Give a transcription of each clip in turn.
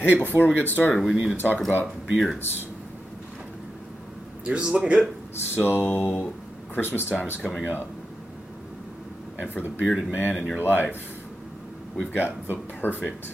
Hey, before we get started, we need to talk about beards. Yours is looking good. So, Christmas time is coming up. And for the bearded man in your life, we've got the perfect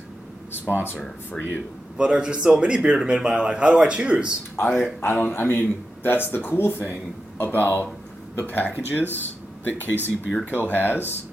sponsor for you. But are there so many bearded men in my life? How do I choose? I I don't I mean, that's the cool thing about the packages that KC Beard Co has.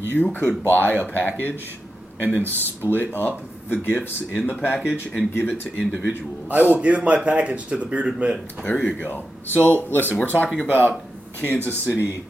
You could buy a package and then split up the gifts in the package and give it to individuals. I will give my package to the bearded men. There you go. So, listen, we're talking about Kansas City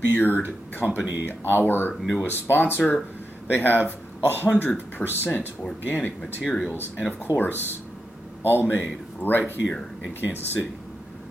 Beard Company, our newest sponsor. They have 100% organic materials and, of course, all made right here in Kansas City.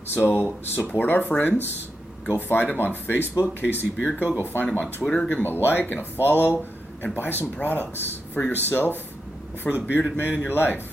So, support our friends. Go find them on Facebook, KC Beard Co. Go find them on Twitter. Give them a like and a follow and buy some products for yourself or for the bearded man in your life.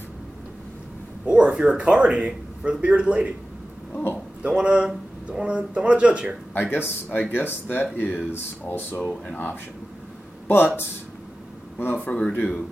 Or if you're a carny, for the bearded lady. Oh, Don't wanna don't wanna don't wanna judge here. I guess I guess that is also an option. But without further ado,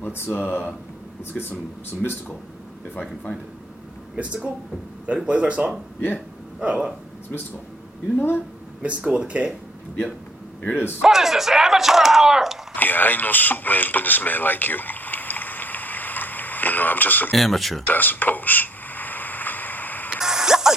let's uh let's get some some Mystikal if I can find it. Mystikal? Is that who plays our song? Yeah, Oh wow. it's Mystikal. You didn't know that? Mystikal with a K? Yep. Here it is. What is this, amateur hour? Yeah, I ain't no Superman businessman like you. You know, I'm just a Amateur. I suppose.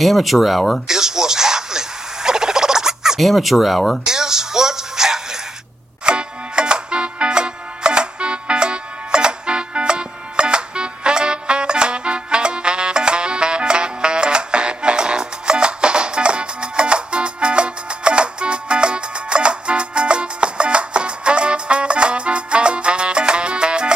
Amateur hour. is what's happening. Amateur hour. Is what's happening.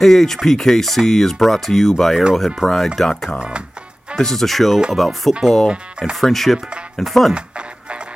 AHPKC is brought to you by ArrowheadPride.com. This is a show about football and friendship and fun.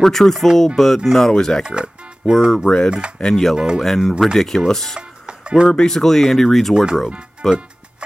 We're truthful, but not always accurate. We're red and yellow and ridiculous. We're basically Andy Reid's wardrobe, but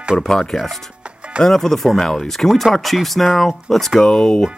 but a podcast. Enough of the formalities. Can we talk Chiefs now? Let's go.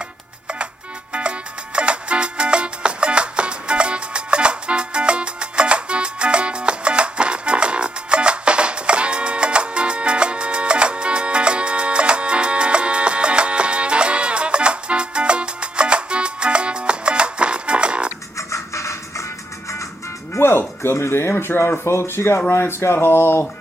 Amateur Hour, folks. You got Ryan Scott Hall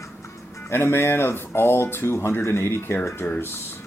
and a man of all 280 characters.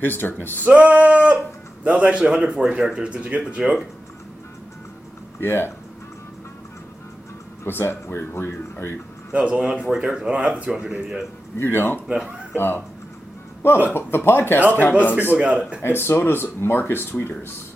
His Dirkness. Sup? That was actually 140 characters. Did you get the joke? Yeah. What's that? Where, where you, are you? That was only 140 characters. I don't have the 280 yet. You don't? No. Oh. Well, the, the podcast I don't think most does, people got it. and so does Marcus Tweeters.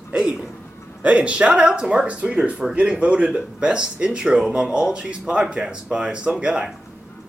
Hey. And shout out to Marcus Tweeters for getting voted best intro among all Chiefs podcasts by some guy.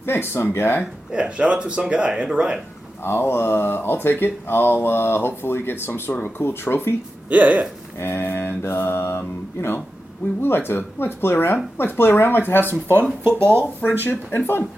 Thanks, some guy. Yeah, shout out to some guy and to Ryan. I'll uh, I'll take it. I'll uh, hopefully get some sort of a cool trophy, Yeah, yeah. and um, you know, we, we like to like to play around, like to play around, like to have some fun, football, friendship, and fun.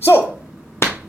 So,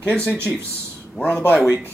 Kansas City Chiefs. We're on the bye week.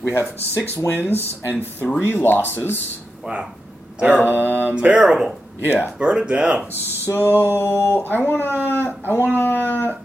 We have six wins and three losses. Wow. Terrible. Um, Terrible. Yeah. Burn it down. So I wanna, I wanna,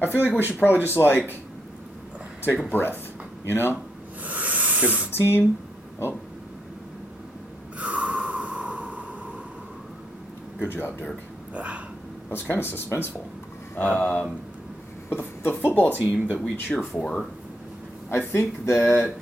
I feel like we should probably just like take a breath, you know, because the team. Oh, good job, Dirk. That's kind of suspenseful. Um, but the, the football team that we cheer for, I think that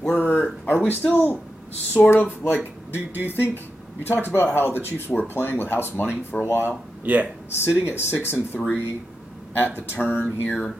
we're are we still sort of like do, do you think you talked about how the Chiefs were playing with house money for a while, Yeah. sitting at six and three at the turn here.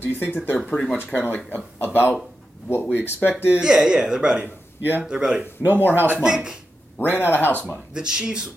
Do you think that they're pretty much kind of like a, about what we expected? Yeah, yeah, they're about even. yeah. They're about even. No more house I money. think- Ran out of house money. The Chiefs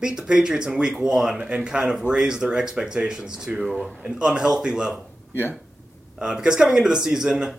beat the Patriots in week one and kind of raised their expectations to an unhealthy level. Yeah. Uh, because coming into the season,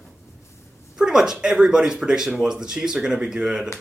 pretty much everybody's prediction was the Chiefs are going to be good,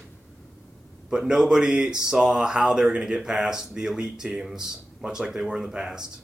but nobody saw how they were going to get past the elite teams, much like they were in the past.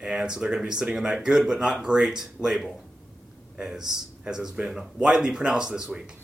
And so they're going to be sitting on that good but not great label, as, as has been widely pronounced this week.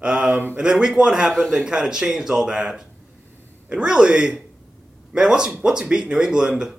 Um, and then week one happened and kind of changed all that. And really, Man, once you once you beat New England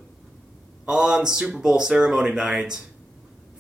on Super Bowl ceremony night,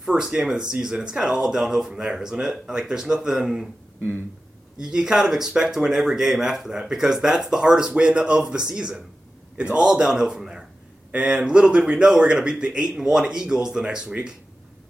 first game of the season, it's kind of all downhill from there, isn't it? Like, there's nothing. You, you kind of expect to win every game after that because that's the hardest win of the season. It's all downhill from there. And little did we know we are going to beat the eight and one Eagles the next week.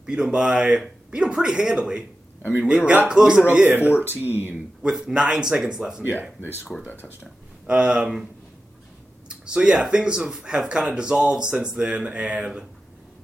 Beat them by beat them pretty handily I mean, we It were got up, close we were at the. 14. with nine seconds left in the Yeah, game. they scored that touchdown. Um, so yeah, things have, have kind of dissolved since then, and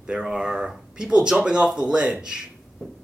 there are people jumping off the ledge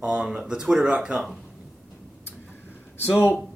on the Twitter.com. So,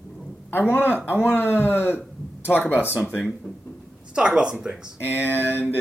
I wanna I wanna talk about something, Let's talk about some things. and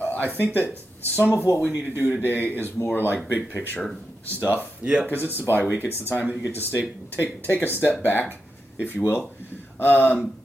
uh, I think that some of what we need to do today is more like big picture stuff. Yeah. because it's the bye week. It's the time that you get to stay take take a step back, if you will. Um,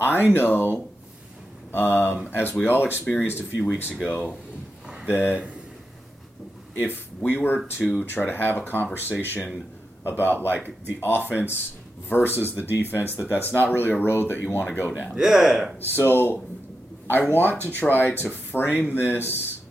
I know, um, as we all experienced a few weeks ago, that if we were to try to have a conversation about like the offense versus the defense, that that's not really a road that you want to go down. Yeah. So I want to try to frame this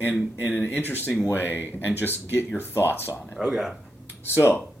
in in an interesting way and just get your thoughts on it. God. So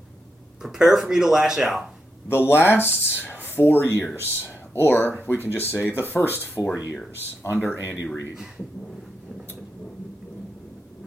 Prepare for me to lash out. the last four years, or we can just say the first four years under Andy Reid.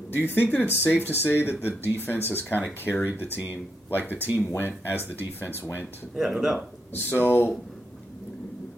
Do you think that it's safe to say that the defense has kind of carried the team? Like the team went as the defense went? Yeah, no doubt. So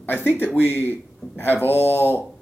I think that we have all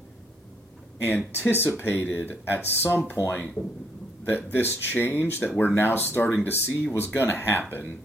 anticipated at some point that this change that we're now starting to see was going to happen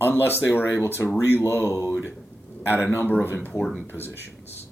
unless they were able to reload at a number of important positions.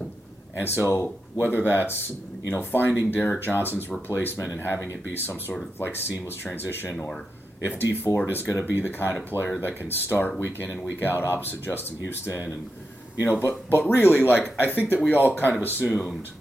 And so whether that's, you know, finding Derrick Johnson's replacement and having it be some sort of like seamless transition or if Dee Ford is going to be the kind of player that can start week in and week out opposite Justin Houston and you know, but but really like I think that we all kind of assumed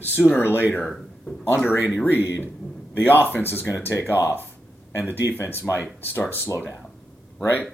sooner or later under Andy Reid the offense is going to take off and the defense might start to slow down. Right?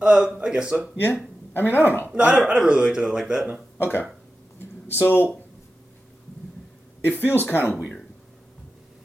Uh, I guess so. Yeah. I mean, I don't know. No, I never, I never really looked at it like that. No. Okay. So it feels kind of weird.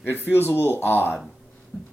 It feels a little odd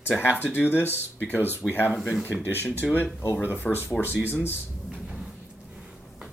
to have to do this because we haven't been conditioned to it over the first four seasons.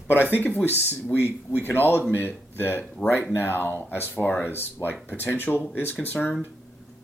But I think if we we we can all admit that right now, as far as like potential is concerned,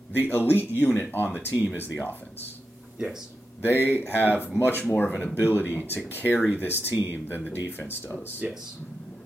the elite unit on the team is the offense Yes. they have much more of an ability to carry this team than the defense does. Yes.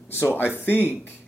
So I think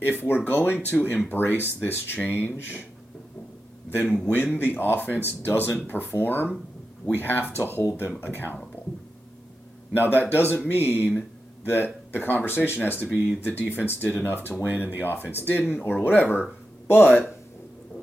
if we're going to embrace this change, then when the offense doesn't perform, we have to hold them accountable. Now, that doesn't mean that the conversation has to be the defense did enough to win and the offense didn't or whatever, but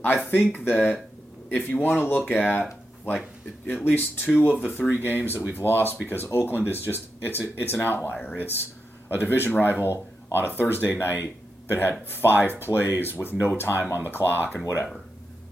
I think that if you want to look at like at least two of the three games that we've lost because Oakland is just it's a, it's an outlier. It's a division rival on a Thursday night that had five plays with no time on the clock and whatever.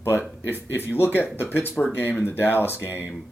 But if if you look at the Pittsburgh game and the Dallas game,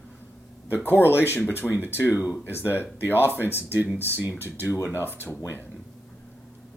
the correlation between the two is that the offense didn't seem to do enough to win.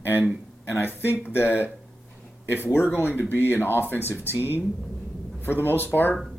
And and I think that if we're going to be an offensive team for the most part,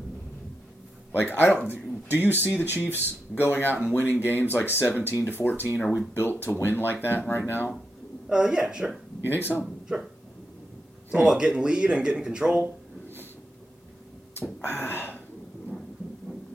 like I don't do you see the Chiefs going out and winning games like 17 to 14? Are we built to win like that right now? Uh, yeah, sure. You think so? Sure. It's all about getting lead and getting control.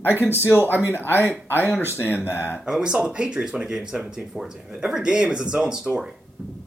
I can still I mean I I understand that. I mean, we saw the Patriots win a game 17-14. Every game is its own story.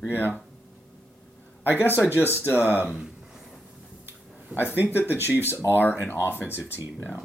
Yeah. I guess I just um, I think that the Chiefs are an offensive team now.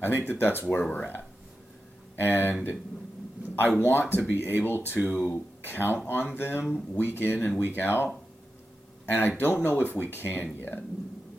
I think that that's where we're at. And I want to be able to count on them week in and week out. And I don't know if we can yet.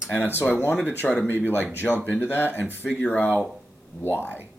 And so I wanted to try to maybe like jump into that and figure out why.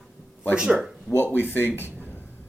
Like sure. what we think,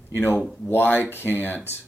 you know, why can't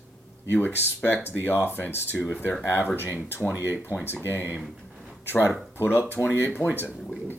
you expect the offense to, if they're averaging 28 points a game, try to put up 28 points every week?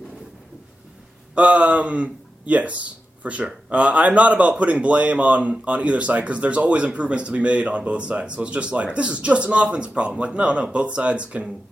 Um, yes, for sure. Uh, I'm not about putting blame on on either side because there's always improvements to be made on both sides. So it's just like this is just an offense problem. Like no, no, both sides can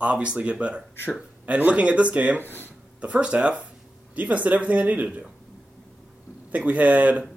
obviously get better. Sure. And looking at this game, the first half, defense did everything they needed to do. I think we had.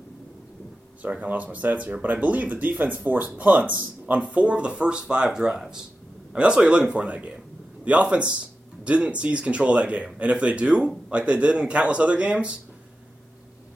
Sorry, I kind of lost my stats here, but I believe the defense forced punts on four of the first five drives. I mean, that's what you're looking for in that game. The offense didn't seize control of that game, and if they do, like they did in countless other games,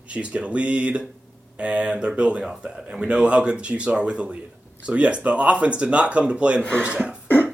Chiefs get a lead, and they're building off that. And we know how good the Chiefs are with a lead. So yes, the offense did not come to play in the first half.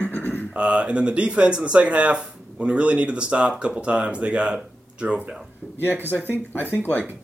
Uh, and then the defense in the second half, when we really needed to stop a couple times, they got drove down. Yeah, because I think I think like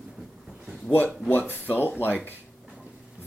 what what felt like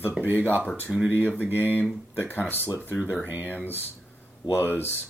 the big opportunity of the game that kind of slipped through their hands was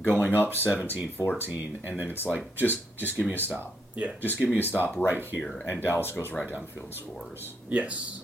going up 17-14 and then it's like just just give me a stop. Yeah. Just give me a stop right here and Dallas goes right down the field and scores. Yes.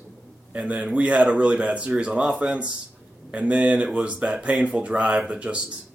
And then we had a really bad series on offense, and then it was that painful drive that just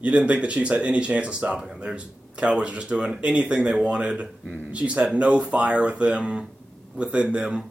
you didn't think the Chiefs had any chance of stopping them. There's Cowboys were just doing anything they wanted. Chiefs had no fire with them within them.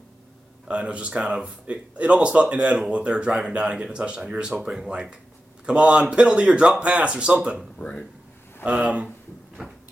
Uh, and it was just kind of it, it almost felt inevitable that they were driving down and getting a touchdown. You're just hoping like, come on, penalty or drop pass or something. Right.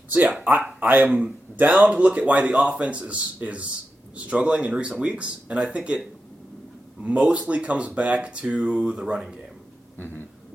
So yeah, I, I am down to look at why the offense is is struggling in recent weeks, and I think it mostly comes back to the running game.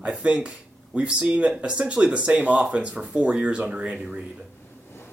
I think we've seen essentially the same offense for four years under Andy Reid.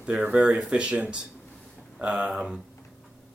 They're very efficient, um,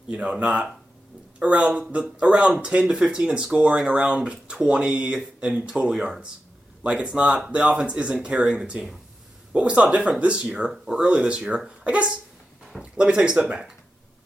you know, not around the around ten to fifteen in scoring, around twenty in total yards. Like it's not the offense isn't carrying the team. What we saw different this year, or earlier this year, I guess, let me take a step back.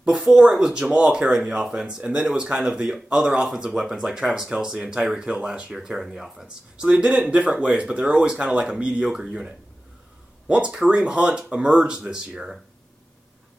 Before it was Jamal carrying the offense, and then it was kind of the other offensive weapons like Travis Kelce and Tyreek Hill last year carrying the offense. So they did it in different ways, but they're always kind of like a mediocre unit. Once Kareem Hunt emerged this year,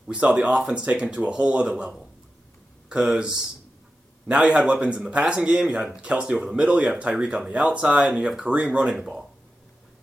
we saw the offense taken to a whole other level. Because now you had weapons in the passing game, you had Kelce over the middle, you have Tyreek on the outside, and you have Kareem running the ball.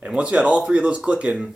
And once you had all three of those clicking,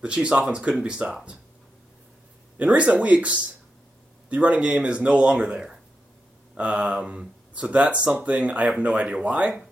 the Chiefs' offense couldn't be stopped. In recent weeks, the running game is no longer there. Um, so that's something I have no idea why.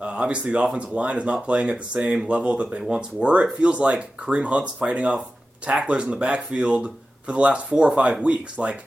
Uh, obviously, the offensive line is not playing at the same level that they once were. It feels like Kareem Hunt's fighting off tacklers in the backfield for the last four or five weeks. Like,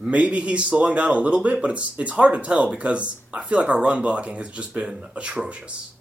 maybe he's slowing down a little bit, but it's it's hard to tell because I feel like our run blocking has just been atrocious.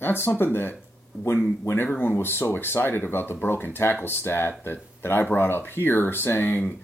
That's something that when when everyone was so excited about the broken tackle stat that that I brought up here, saying,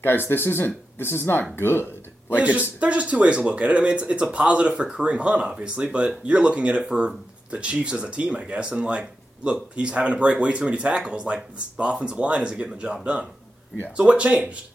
guys, this isn't this is not good. Like there's just there's just two ways to look at it. I mean, it's it's a positive for Kareem Hunt, obviously, but you're looking at it for the Chiefs as a team, I guess. And like, look, he's having to break way too many tackles. Like, the offensive line isn't getting the job done. yeah. So what changed?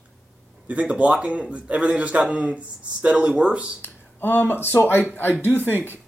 You think the blocking, everything's just gotten steadily worse? um, so I I do think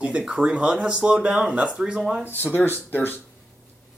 Do you think Kareem Hunt has slowed down, and that's the reason why? so there's there's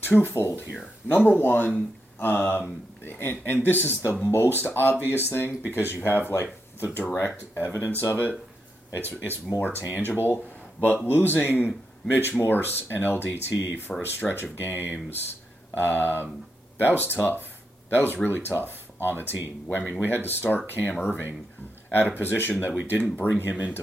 twofold here. Number one, um, and, and this is the most obvious thing because you have like the direct evidence of it. It's it's more tangible. But losing Mitch Morse and LDT for a stretch of games, um, that was tough. That was really tough on the team. I mean, we had to start Cam Erving at a position that we didn't bring him into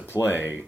play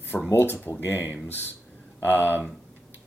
for multiple games. Um,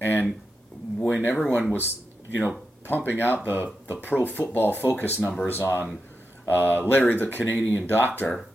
and when everyone was, you know, pumping out the, the pro football focus numbers on uh, Larry the Canadian Doctor,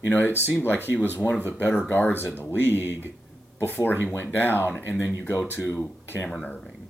you know, it seemed like he was one of the better guards in the league before he went down, and then you go to Cameron Erving.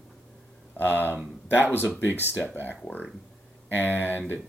Um, that was a big step backward. And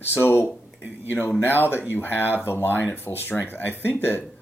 so, you know, now that you have the line at full strength, I think that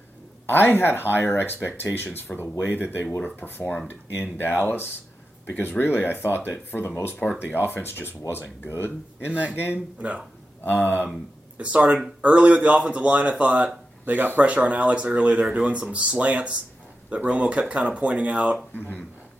I had higher expectations for the way that they would have performed in Dallas because really I thought that for the most part the offense just wasn't good in that game. No. Um, it started early with the offensive line. I thought they got pressure on Alex early. They were doing some slants that Romo kept kind of pointing out.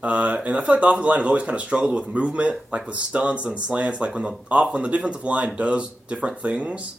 Uh, and I feel like the offensive line has always kind of struggled with movement, like with stunts and slants. Like when the off when the defensive line does different things,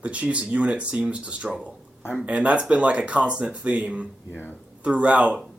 the Chiefs unit seems to struggle, I'm- and that's been like a constant theme Yeah. throughout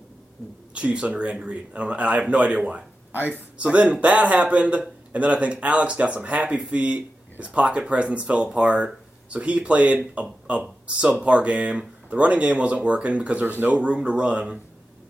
Chiefs under Andy Reid. I and I have no idea why. I So then that happened, and then I think Alex got some happy feet, His pocket presence fell apart. So he played a, a subpar game. The running game wasn't working because there was no room to run,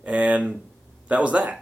and that was that.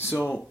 So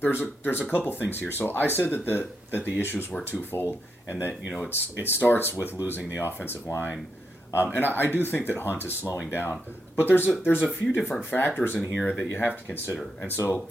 there's a there's a couple things here. So I said that the that the issues were twofold, and that you know it's it starts with losing the offensive line, um, and I, I do think that Hunt is slowing down. But there's a there's a few different factors in here that you have to consider, and so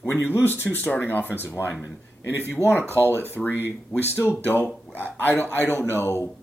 when you lose two starting offensive linemen, and if you want to call it three, we still don't. I, I don't I don't know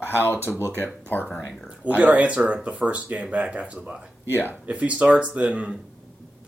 how to look at Parker Ehinger. We'll get our answer the first game back after the bye. Yeah, If he starts, then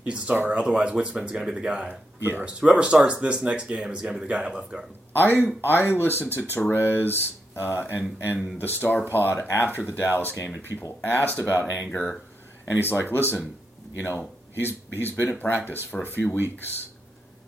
he's the starter. Otherwise, Witzmann's going to be the guy. For Yeah. the rest. Whoever starts this next game is going to be the guy at left guard. I I listened to Terez uh, and and the Star Pod after the Dallas game, and people asked about Ehinger, and he's like, "Listen, you know, he's he's been at practice for a few weeks,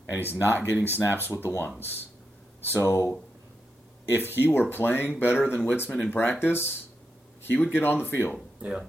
and he's not getting snaps with the ones. So, if he were playing better than Witzmann in practice, he would get on the field. Yeah.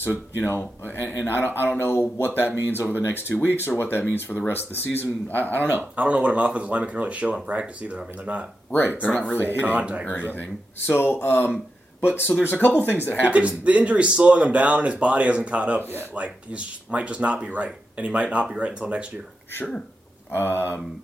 So you know, and, and I don't I don't know what that means over the next two weeks or what that means for the rest of the season. I, I don't know. I don't know what an offensive lineman can really show in practice either. I mean, they're not. Right, they're not not really hitting contact, or anything. So, um, but so there's a couple things that happen. the injury's slowing him down, and his body hasn't caught up yet. Like he might just not be right, and he might not be right until next year. Sure. Um,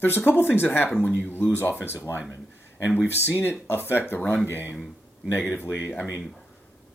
there's a couple things that happen when you lose offensive linemen, and we've seen it affect the run game negatively. I mean,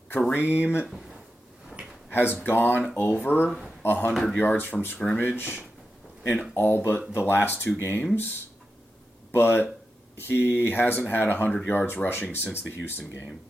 Kareem has gone over hundred yards from scrimmage in all but the last two games, but he hasn't had hundred yards rushing since the Houston game.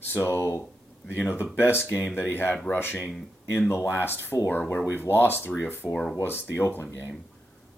So, you know, the best game that he had rushing in the last four, where we've lost three of four, was the Oakland game,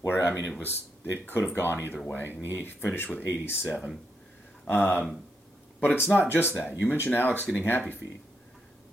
where I mean, it was it could have gone either way, and he finished with eighty-seven. Um, but it's not just that. You mentioned Alex getting happy feet.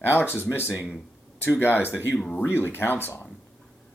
Alex is missing two guys that he really counts on.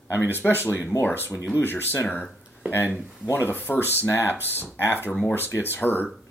I mean, especially in Morse, when you lose your center, and one of the first snaps after Morse gets hurt,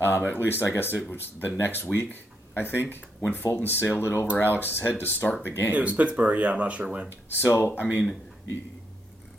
um, at least I guess it was the next week, I think, when Fulton sailed it over Alex's head to start the game. It was Pittsburgh. Yeah, I'm not sure when. So, I mean,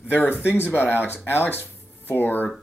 there are things about Alex. Alex, for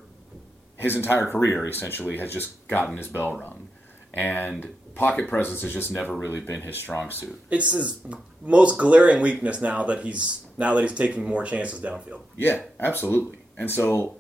his entire career, essentially, has just gotten his bell rung. And pocket presence has just never really been his strong suit. It's his most glaring weakness now that he's now that he's taking more chances downfield. Yeah, absolutely. And so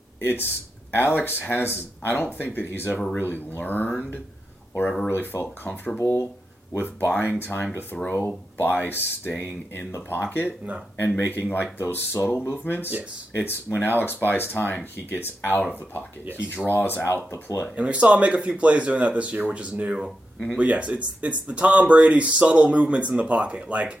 it's Alex has I don't think that he's ever really learned or ever really felt comfortable with buying time to throw by staying in the pocket No. and making like those subtle movements. Yes. It's when Alex buys time, he gets out of the pocket. Yes. He draws out the play. And we saw him make a few plays doing that this year, which is new. Mm-hmm. But yes, it's it's the Tom Brady subtle movements in the pocket. Like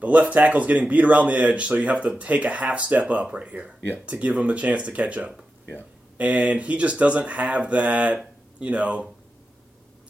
the left tackle's getting beat around the edge, so you have to take a half step up right here Yeah. to give him the chance to catch up. yeah. And he just doesn't have that, you know,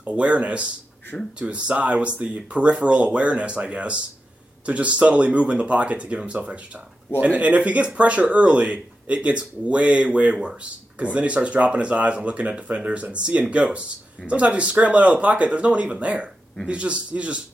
awareness Sure. to his side. What's the peripheral awareness, I guess, to just subtly move in the pocket to give himself extra time. Well, and, and- and if he gets pressure early, it gets way, way worse. Because Well- then he starts dropping his eyes and looking at defenders and seeing ghosts. Mm-hmm. Sometimes he's scrambling out of the pocket. There's no one even there. He's just, he's just,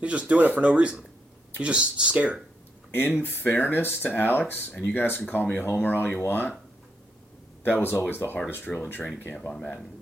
he's just doing it for no reason. He's just scared. In fairness to Alex, and you guys can call me a homer all you want, that was always the hardest drill in training camp on Madden.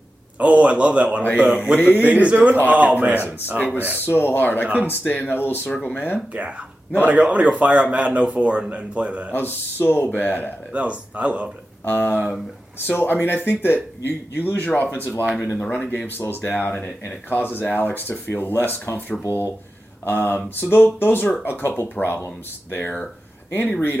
Oh, I love that one with, I the, with the hated things the doing. pocket Oh man, presence. Oh, it was man. so hard. I Oh. couldn't stay in that little circle, man. Yeah. No. I'm gonna go. I'm gonna go fire up Madden 04 and, and play that. I was so bad at it. that was. I loved it. Um, so I mean, I think that you you lose your offensive lineman, and the running game slows down, and it and it causes Alex to feel less comfortable. Um, so tho- those are a couple problems there. Andy Reid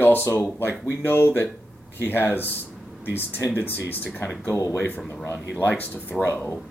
also like we know that he has these tendencies to kind of go away from the run. He likes to throw,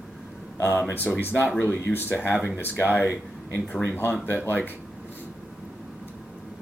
um, and so he's not really used to having this guy in Kareem Hunt that like.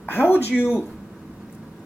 How would you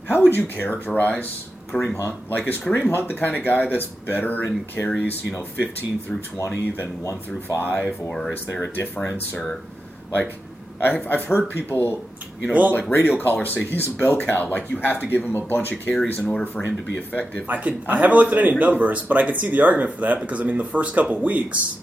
how would you characterize Kareem Hunt? Like, is Kareem Hunt the kind of guy that's better in carries, you know, 15 through 20 than 1 through 5? Or is there a difference? Or, like, I've, I've heard people, you know, Well- like radio callers say he's a bell cow. Like, you have to give him a bunch of carries in order for him to be effective. I could. I haven't looked at any numbers, but I could see the argument for that because I mean, the first couple weeks,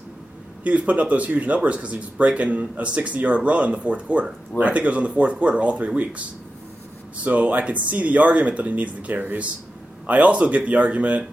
he was putting up those huge numbers because he was breaking a 60-yard run in the fourth quarter. And I think it was in the fourth quarter all three weeks. So I could see the argument that he needs the carries. I also get the argument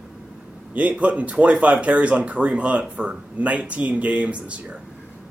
You ain't putting 25 carries on Kareem Hunt for 19 games this year.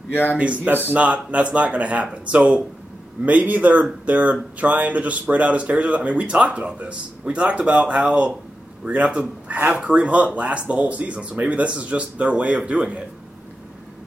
Yeah, I mean, He's, that's not that's not going to happen. So maybe they're they're trying to just spread out his carries. I mean, we talked about this. We talked about how we're going to have to have Kareem Hunt last the whole season. So maybe this is just their way of doing it.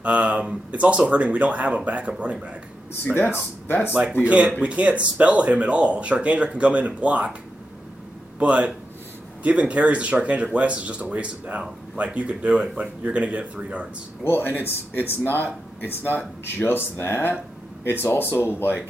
Um, it's also hurting. We don't have a backup running back. See, right that's now. that's like we can't we can't spell him at all. Charcandrick can come in and block, but giving carries to Charcandrick West is just a wasted down. Like you could do it, but you're going to get three yards. Well, and it's it's not it's not just that. It's also like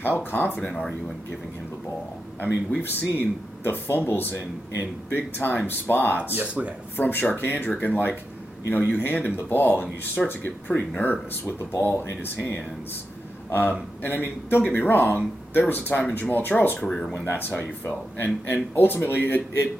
how confident are you in giving him the ball? I mean, we've seen the fumbles in in big time spots. Yes, we have. from Charcandrick, and like you know, you hand him the ball, and you start to get pretty nervous with the ball in his hands. Um, and I mean, don't get me wrong. There was a time in Jamal Charles' career when that's how you felt, and and ultimately it, it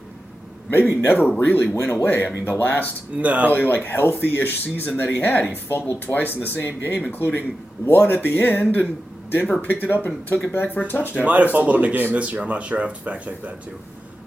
maybe never really went away. I mean, the last No. probably like healthy-ish season that he had, he fumbled twice in the same game, including one at the end, and Denver picked it up and took it back for a touchdown. He might have for us to fumbled in a game this year. I'm not sure. I have to fact check that too.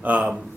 Um,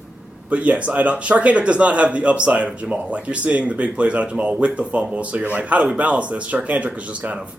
but yes, I don't. Charcandrick does not have the upside of Jamal. Like you're seeing the big plays out of Jamal with the fumbles, so you're like, how do we balance this? Charcandrick is just kind of.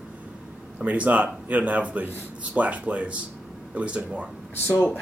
I mean, he's not. He doesn't have the splash plays, at least anymore. So,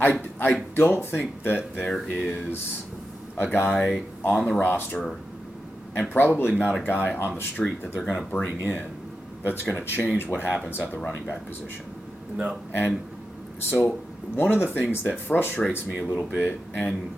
I, I don't think that there is a guy on the roster, and probably not a guy on the street that they're going to bring in that's going to change what happens at the running back position. No. And so, one of the things that frustrates me a little bit, and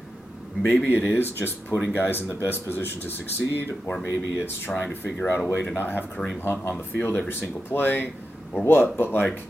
maybe it is just putting guys in the best position to succeed, or maybe it's trying to figure out a way to not have Kareem Hunt on the field every single play, or what, but like,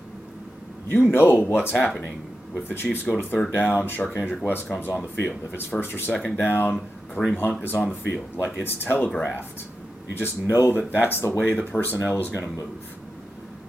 you know what's happening. If the Chiefs go to third down, Charcandrick West comes on the field. If it's first or second down, Kareem Hunt is on the field. Like, it's telegraphed. You just know that that's the way the personnel is going to move.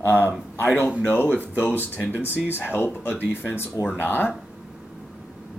Um, I don't know if those tendencies help a defense or not,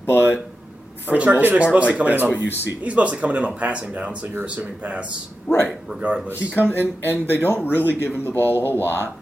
but for I mean, the most part, mostly like, coming that's in on, what you see. He's mostly coming in on passing down, so you're assuming pass Right. regardless. He comes and and they don't really give him the ball a whole lot,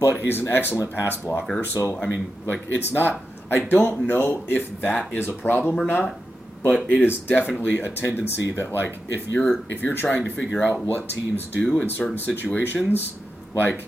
but he's an excellent pass blocker. So I mean, like it's not. I don't know if that is a problem or not, but it is definitely a tendency that like if you're if you're trying to figure out what teams do in certain situations, like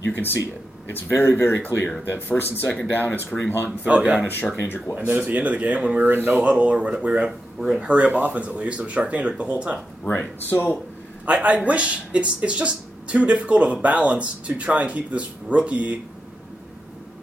you can see it. It's very very clear that first and second down it's Kareem Hunt and third Oh, yeah. down it's Charcandrick West. and then at the end of the game, when we were in no huddle or what, we were at, we were in hurry up offense at least, it was Charcandrick the whole time. right. So I, I wish it's it's just too difficult of a balance to try and keep this rookie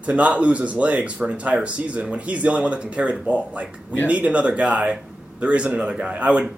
to not lose his legs for an entire season when he's the only one that can carry the ball. Like we Yeah. need another guy. There isn't another guy. I would.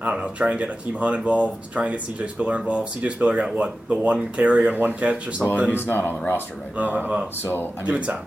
I don't know. Try and get Akeem Hunt involved. Try and get C.J. Spiller involved. C.J. Spiller got what the one carry and one catch or something. well, he's not on the roster right Oh, now. well. so I Give mean, it time.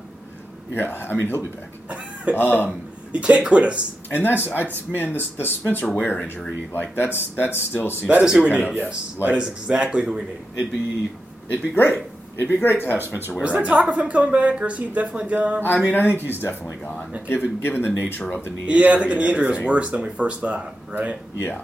Yeah, I mean he'll be back. um, He can't quit us. and that's I, man, this the Spencer Ware injury, like that's that still seems That to be who we need. of, yes, like that is exactly who we need. it'd be it'd be great. It'd be great to have Spencer Ware. Was there right talk now. of him coming back, or is he definitely gone? I mean, I think he's definitely gone, Okay. given given the nature of the knee. yeah, I think the knee injury was worse than we first thought. Right? Yeah.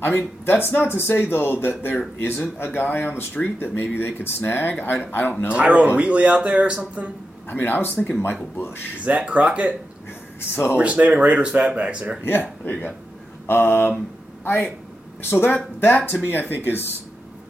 I mean, that's not to say though that there isn't a guy on the street that maybe they could snag. I, I don't know. Tyrone but- Wheatley out there or something? I mean, I was thinking Michael Bush. Zach Crockett? So We're just naming Raiders fatbacks here. Yeah, there you go. Um, I so that that to me I think is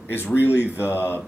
is really the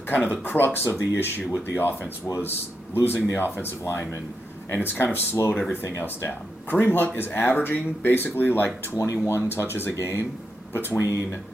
the kind of the crux of the issue with the offense was losing the offensive lineman, and it's kind of slowed everything else down. Kareem Hunt is averaging basically like 21 touches a game between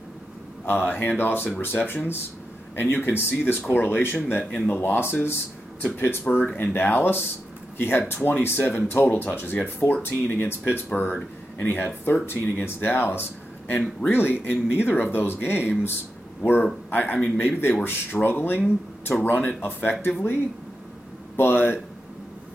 uh, handoffs and receptions, and you can see this correlation that in the losses to Pittsburgh and Dallas, he had 27 total touches. He had 14 against Pittsburgh, and he had 13 against Dallas. And really, in neither of those games were I, I mean, maybe they were struggling to run it effectively, but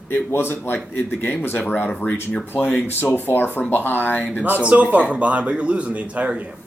it wasn't like it, the game was ever out of reach, and you're playing so far from behind, and Not so, so far from behind, but you're losing the entire game.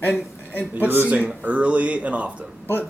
And and You're but see- losing early and often. But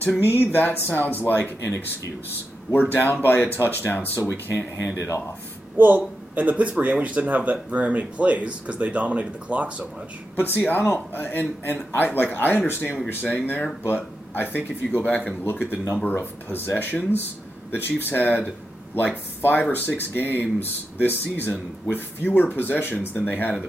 to me, that sounds like an excuse. We're down by a touchdown, so we can't hand it off. Well, in the Pittsburgh game, we just didn't have that very many plays because they dominated the clock so much. But see, I don't, uh, and and I like I understand what you're saying there, but I think if you go back and look at the number of possessions, the Chiefs had like five or six games this season with fewer possessions than they had in the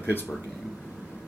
Pittsburgh game.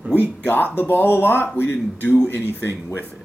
We got the ball a lot. We didn't do anything with it.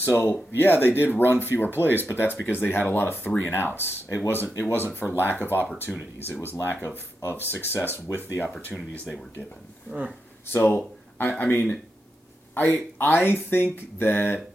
So yeah, they did run fewer plays, but that's because they had a lot of three and outs. It wasn't it wasn't for lack of opportunities. It was lack of, of success with the opportunities they were given. So I, I mean, I I think that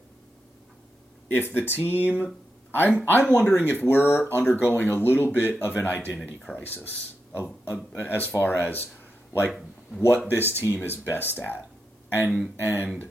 if the team, I'm I'm wondering if we're undergoing a little bit of an identity crisis of, of, as far as like what this team is best at, and and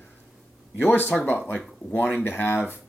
you always talk about like wanting to have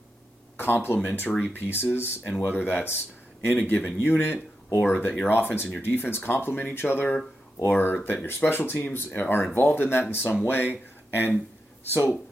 complementary pieces, and whether that's in a given unit or that your offense and your defense complement each other, or that your special teams are involved in that in some way, and so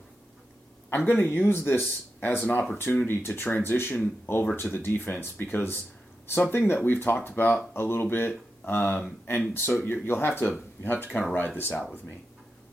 I'm going to use this as an opportunity to transition over to the defense because something that we've talked about a little bit, um, and so you, you'll have to you have to kind of ride this out with me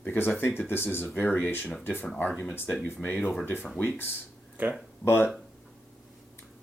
because I think that this is a variation of different arguments that you've made over different weeks. Okay. But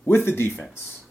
with the defense,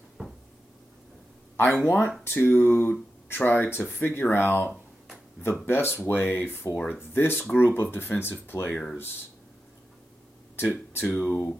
I want to try to figure out the best way for this group of defensive players to to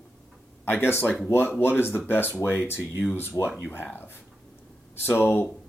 I guess like what what is the best way to use what you have. So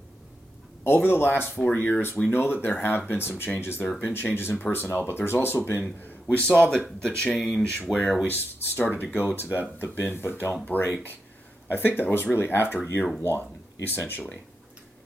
over the last 4 years, we know that there have been some changes. There have been changes in personnel, but there's also been we saw the the change where we started to go to that the bend but don't break. I think that was really after year 1 essentially.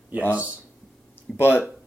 Yes. Uh, but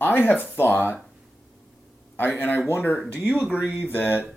I have thought, I and I wonder, do you agree that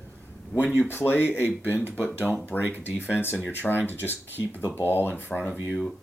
when you play a bend but don't break defense and you're trying to just keep the ball in front of you,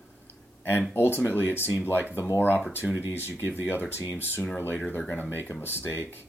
and ultimately it seemed like the more opportunities you give the other team, sooner or later they're going to make a mistake,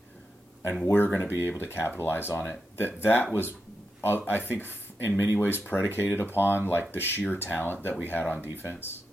and we're going to be able to capitalize on it. That that was, uh, I think, in many ways predicated upon like the sheer talent that we had on defense.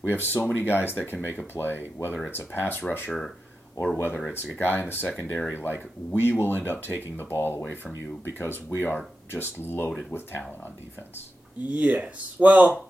We have so many guys that can make a play, whether it's a pass rusher or whether it's a guy in the secondary. Like, we will end up taking the ball away from you because we are just loaded with talent on defense. Yes. Well,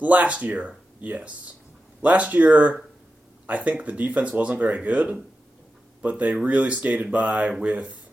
last year, yes. Last year, I think the defense wasn't very good, but they really skated by with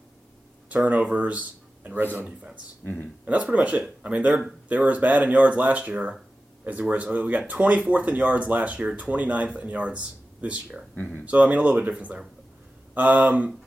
turnovers and red zone defense, mm-hmm. and that's pretty much it. I mean, they're they were as bad in yards last year as they were. We got 24th in yards last year, 29th in yards this year. So I mean, a little bit of difference there. Um,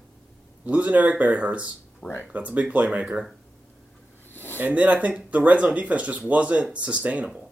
losing Eric Berry hurts. Right. That's a big playmaker. And then I think the red zone defense just wasn't sustainable.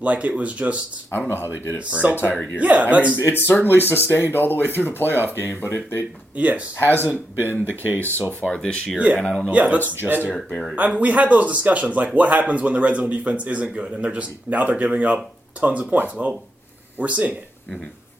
Like it was just I don't know how they did it for Something- an entire year. Yeah, I mean, it's certainly sustained all the way through the playoff game, but it, it yes. hasn't been the case so far this year. Yeah, and I don't know yeah, if that's, that's- just Eric Berry. I mean, we had those discussions like what happens when the red zone defense isn't good, and they're just now they're giving up tons of points. Well, we're seeing it,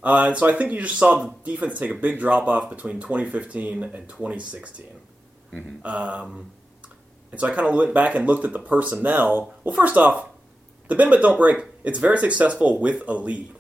uh, and so I think you just saw the defense take a big drop off between 2015 and 2016. Um, and so I kind of went back and looked at the personnel. Well, first off, the bend but don't break. It's very successful with a lead.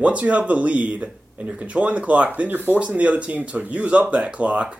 Once you have the lead and you're controlling the clock, then you're forcing the other team to use up that clock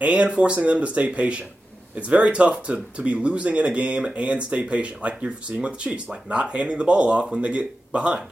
and forcing them to stay patient. It's very tough to, to be losing in a game and stay patient, like you're seeing with the Chiefs, like not handing the ball off when they get behind.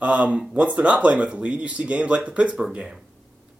Um, once they're not playing with the lead, you see games like the Pittsburgh game,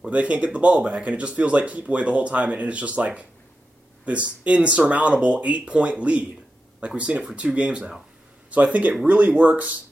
where they can't get the ball back, and it just feels like keep away the whole time, and it's just like this insurmountable eight point lead. Like we've seen it for two games now. So I think it really works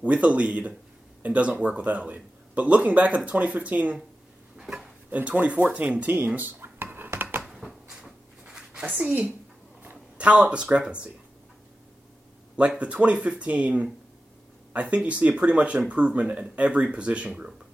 with a lead and doesn't work without a lead. But looking back at the 2015 and 2014 teams, I see talent discrepancy. Like the 2015, I think you see a pretty much improvement in every position group.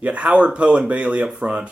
You got Howard, Poe, and Bailey up front.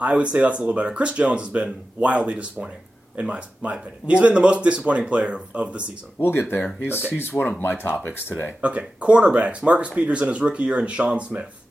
I would say that's a little better. Chris Jones has been wildly disappointing, in my my opinion. He's been the most disappointing player of, of the season. we'll get there. He's, Okay. he's one of my topics today. Okay, cornerbacks: Marcus Peters in his rookie year and Sean Smith.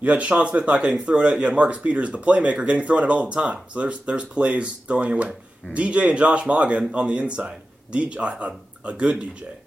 You had Sean Smith not getting thrown at. You had Marcus Peters, the playmaker, getting thrown at all the time. So there's there's plays throwing your way. DJ and Josh Mauga on the inside. DJ, uh, a, a good DJ.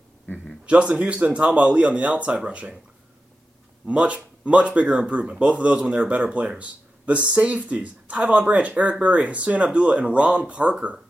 Justin Houston, Tamba Hali on the outside rushing. Much much bigger improvement. Both of those when they were better players. The safeties: Tyvon Branch, Eric Berry, Husain Abdullah, and Ron Parker.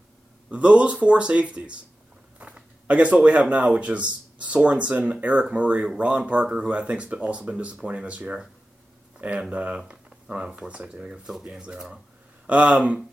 Those four safeties against what we have now, which is Sorensen, Eric Murray, Ron Parker, who I think's been- also been disappointing this year, and uh, I don't have a fourth safety. I got Philip Gaines there. I don't know. Um,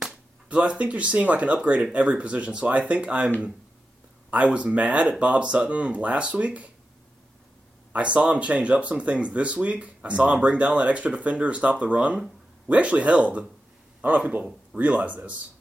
so I think you're seeing like an upgrade at every position. So I think I'm. I was mad at Bob Sutton last week. I saw him change up some things this week. I saw him bring down that extra defender to stop the run. We actually held. I don't know if people realize this.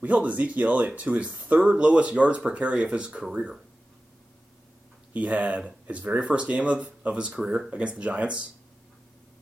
We held Ezekiel Elliott to his third lowest yards per carry of his career. He had his very first game of, of his career against the Giants,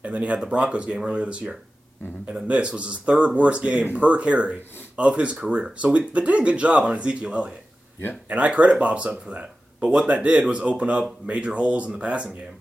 and then he had the Broncos game earlier this year. Mm-hmm. And then this was his third worst game per carry of his career. So we, they did a good job on Ezekiel Elliott. Yeah. And I credit Bob Sutton for that. But what that did was open up major holes in the passing game.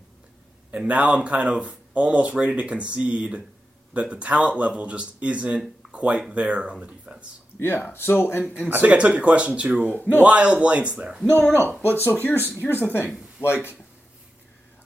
And now I'm kind of almost ready to concede that the talent level just isn't quite there on the defense. Yeah. So and and I so, think I took your question to No. wild lengths there. No, no, no. But so here's here's the thing. Like,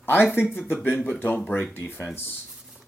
I think that the bend but don't break defense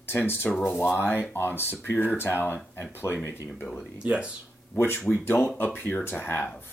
tends to rely on superior talent and playmaking ability, Yes. which we don't appear to have.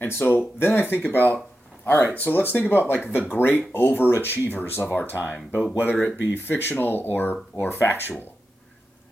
And so then I think about. All right, so let's think about like the great overachievers of our time, but whether it be fictional or or factual.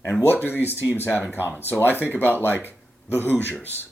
And what do these teams have in common? So I think about like the Hoosiers.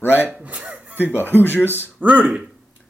Right? think about Hoosiers. Rudy.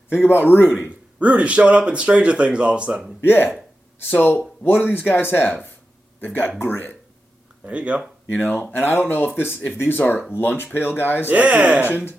Think about Rudy. Rudy showing up in Stranger Things all of a sudden. Yeah. So what do these guys have? They've got grit. There you go. You know, and I don't know if this if these are lunch pail guys like you Yeah. mentioned,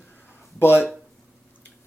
but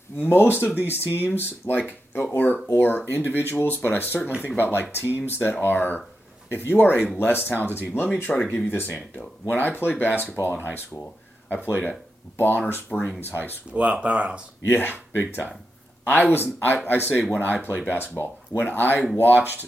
most of these teams, like or or individuals, but I certainly think about like teams that are. If you are a less talented team, let me try to give you this anecdote. When I played basketball in high school, I played at Bonner Springs High School. Wow, powerhouse. Yeah, big time. I was I, I say when I played basketball. When I watched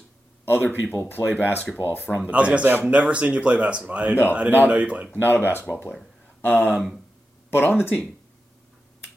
other people play basketball from the I was gonna say I've never seen you play basketball. I didn't, no, I didn't not, even know you played. Not a basketball player. Um, but on the team,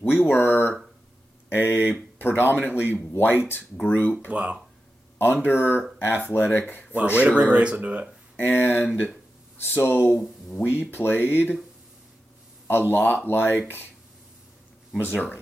we were a predominantly white group, Wow. Under athletic. Wow, way to bring sure. race into it. And so we played a lot like Missouri.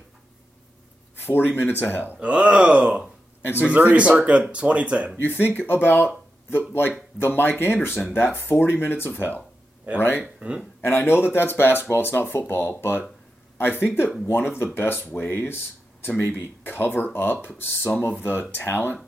40 minutes of hell. Oh. And so Missouri about- circa 2010. You think about the like the Mike Anderson, that 40 minutes of hell, Yeah. right? Mm-hmm. And I know that that's basketball, it's not football, but I think that one of the best ways to maybe cover up some of the talent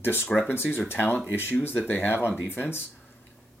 discrepancies or talent issues that they have on defense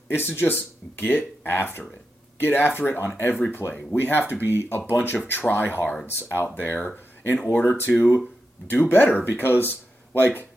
is to just get after it. Get after it on every play. We have to be a bunch of tryhards out there in order to do better because like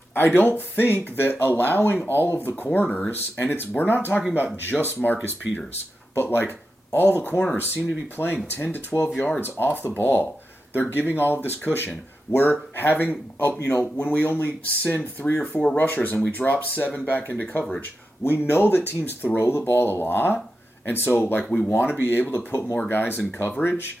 I don't think that allowing all of the corners and it's we're not talking about just Marcus Peters, but like all the corners seem to be playing 10 to 12 yards off the ball. They're giving all of this cushion. We're having, uh, you know, when we only send three or four rushers and we drop seven back into coverage, we know that teams throw the ball a lot. And so, like, we want to be able to put more guys in coverage.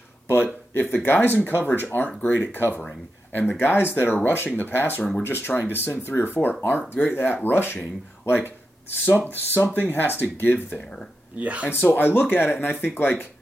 But if the guys in coverage aren't great at covering, and the guys that are rushing the passer and we're just trying to send three or four aren't great at rushing, like, some, something has to give there. Yeah. And so I look at it and I think, like,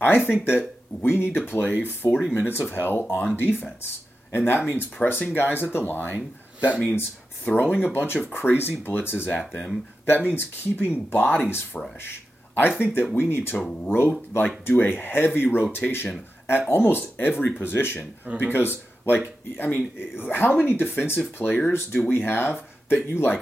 I think that we need to play 40 minutes of hell on defense. And that means pressing guys at the line. That means throwing a bunch of crazy blitzes at them. That means keeping bodies fresh. I think that we need to rot- like do a heavy rotation at almost every position mm-hmm. because like I mean how many defensive players do we have that you like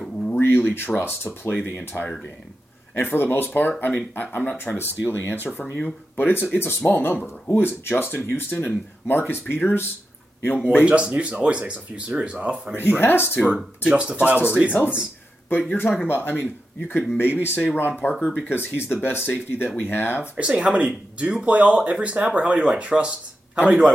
really trust to play the entire game? And for the most part, I mean, I, I'm not trying to steal the answer from you, but it's a, it's a small number. Who is it? Justin Houston and Marcus Peters? You know, Well, maybe- Justin Houston always takes a few series off. I mean, he for- has to, to justifiable just to reasons. healthy. But you're talking about. I mean, you could maybe say Ron Parker because he's the best safety that we have. Are you saying how many do play all every snap, or how many do I trust? How I many mean- do I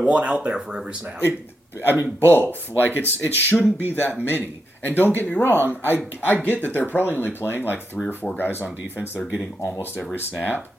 want out there for every snap? It, I mean, both. Like it's it shouldn't be that many. And don't get me wrong, I I get that they're probably only playing like three or four guys on defense. They're getting almost every snap,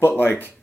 but like,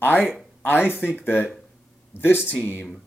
I I think that this team.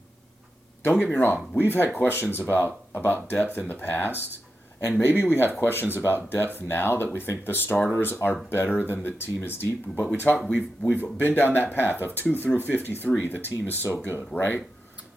Don't get me wrong. We've had questions about about depth in the past, and maybe we have questions about depth now that we think the starters are better than the team is deep. But we talk we've we've been down that path of two through fifty three. The team is so good, right?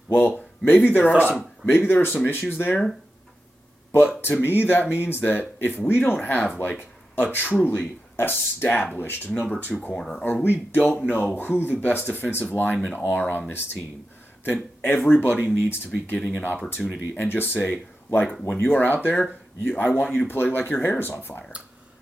Well, maybe there are some maybe there are some issues there, but to me that means that if we don't have like a truly established number two corner, or we don't know who the best defensive linemen are on this team, then everybody needs to be getting an opportunity and just say, like, when you are out there, you, I want you to play like your hair is on fire.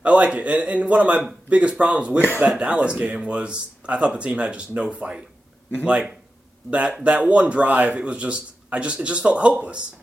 I like it. And, and one of my biggest problems with that Dallas game was I thought the team had just no fight. Mm-hmm. Like that that one drive, it was just I just it just felt hopeless.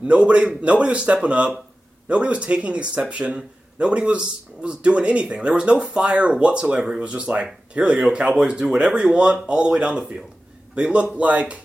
Nobody nobody was stepping up. Nobody was taking exception. Nobody was was doing anything. There was no fire whatsoever. It was just like, here they go, Cowboys, do whatever you want all the way down the field. They looked like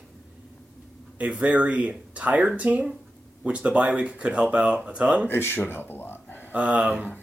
a very tired team, which the bye week could help out a ton. It should help a lot. Um,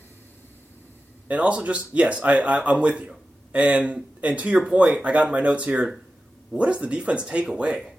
and also just yes, I, I I'm with you. And and to your point, I got in my notes here. What does the defense take away?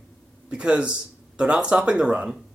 Because they're not stopping the run.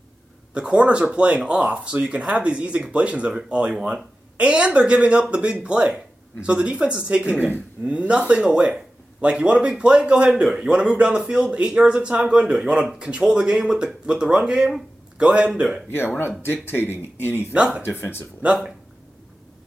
The corners are playing off, so you can have these easy completions of all you want, and they're giving up the big play. So the defense is taking nothing away. Like you want a big play, go ahead and do it. You want to move down the field eight yards at a time, go ahead and do it. You want to control the game with the with the run game, go ahead and do it. Yeah, we're not dictating anything Nothing. defensively. Nothing.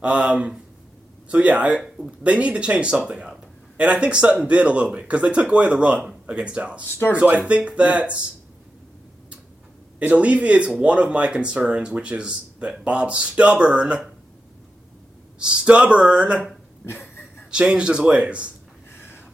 Um, so yeah, I, they need to change something up, and I think Sutton did a little bit because they took away the run against Dallas. Started so I think that's it alleviates one of my concerns, which is that Bob stubborn, stubborn, changed his ways.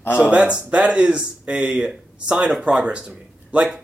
So Uh, that's that is a sign of progress to me. Like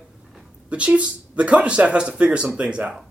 the Chiefs, the coaching staff has to figure some things out.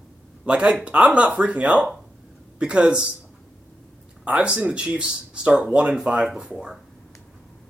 Like I, I'm not freaking out because I've seen the Chiefs start one and five before,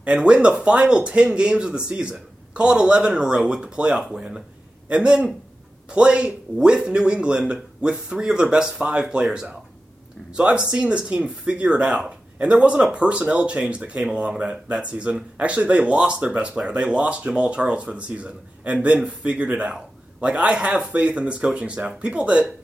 and win the final ten games of the season. Call it eleven in a row with the playoff win, and then play with New England with three of their best five players out. Mm-hmm. So I've seen this team figure it out. And there wasn't a personnel change that came along that, that season. Actually, they lost their best player. They lost Jamaal Charles for the season and then figured it out. Like, I have faith in this coaching staff. People that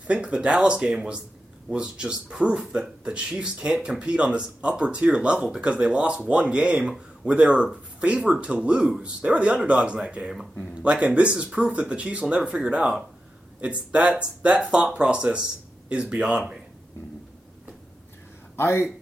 think the Dallas game was was just proof that the Chiefs can't compete on this upper tier level because they lost one game where they were favored to lose. They were the underdogs in that game. Hmm. Like, and this is proof that the Chiefs will never figure it out. It's that that thought process is beyond me. Hmm. I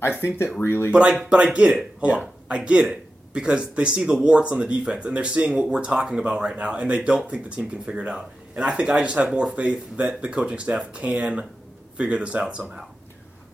I think that really But I but I get it. Hold Yeah. on. I get it. Because they see the warts on the defense and they're seeing what we're talking about right now and they don't think the team can figure it out. And I think I just have more faith that the coaching staff can figure this out somehow.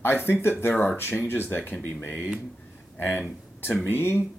I think that there are changes that can be made, and to me,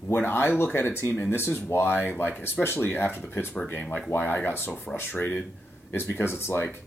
when I look at a team, and this is why, like, especially after the Pittsburgh game, like, why I got so frustrated is because it's like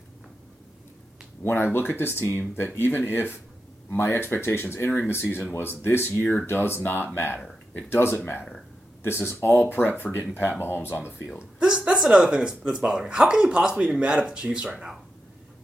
when I look at this team, that even if my expectations entering the season was this year does not matter, it doesn't matter. This is all prep for getting Pat Mahomes on the field. This that's another thing that's, that's bothering me. How can you possibly be mad at the Chiefs right now?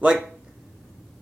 Like,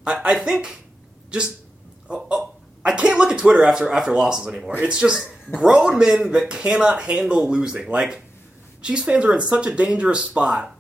I, I think just oh, oh, I can't look at Twitter after after losses anymore. It's just grown men that cannot handle losing. Like, Chiefs fans are in such a dangerous spot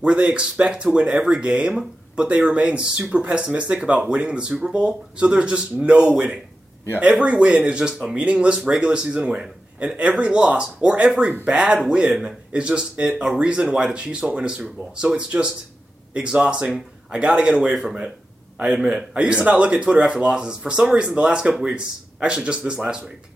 where they expect to win every game, but they remain super pessimistic about winning the Super Bowl. So there's mm-hmm. just no winning. Yeah. Every win is just a meaningless regular season win. And every loss or every bad win is just a a reason why the Chiefs won't win a Super Bowl. So it's just exhausting. I got to get away from it. I admit. I used to not look at Twitter after losses. For some reason, the last couple weeks, actually just this last week,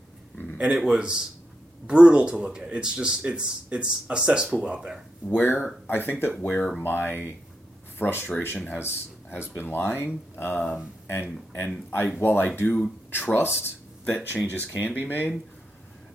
and it was brutal to look at. It's just it's it's a cesspool out there. where I think that where my frustration has has been lying, um, and and I while I do trust that changes can be made,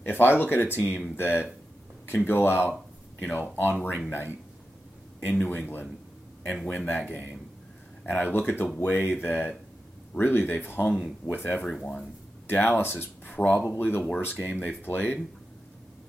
if I look at a team that can go out, you know, on ring night in New England and win that game, and I look at the way that really they've hung with everyone, Dallas is probably the worst game they've played,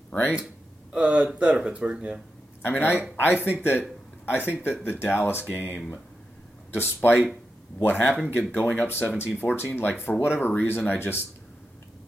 right? Uh, that or Pittsburgh, yeah. I mean, I, I think that I think that the Dallas game, despite what happened, going up 17-14, like for whatever reason, I just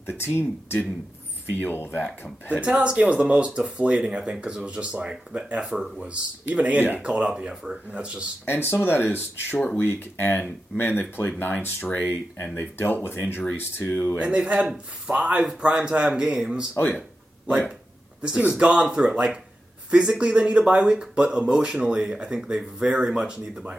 the team didn't feel that competitive. The. Dallas game was the most deflating, I think, because it was just like the effort was. Even Andy Yeah. called out the effort, and that's just and some of that is short week, and man, they've played nine straight, and they've dealt with injuries too, and they've had five primetime games. oh yeah, Like Yeah. this team has gone through it. Like physically they need a bye week, but emotionally, I think they very much need the bye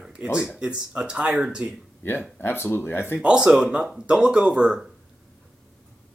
week. Oh, it's Oh, yeah. it's a tired team. Yeah, absolutely. I think Also, not don't look over.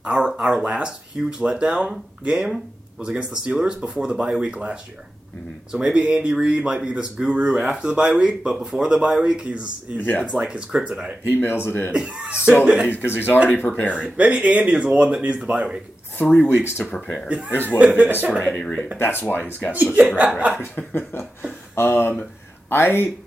Our our last huge letdown game was against the Steelers before the bye week last year. Mm-hmm. So maybe Andy Reid might be this guru after the bye week, but before the bye week, he's, he's Yeah. it's like his kryptonite. he mails it in so that he's because he's already preparing. Maybe Andy is the one that needs the bye week. Three weeks to prepare is what it is for Andy Reid. That's why he's got such a great record. um, I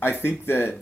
I think that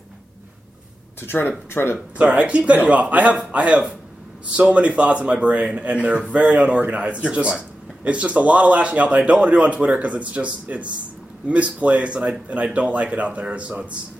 to try to try to Sorry, I keep cutting No, you off. I have I have so many thoughts in my brain, and they're very unorganized. It's just fine. it's just a lot of lashing out that I don't want to do on Twitter because it's just it's misplaced, and I and I don't like it out there. So it's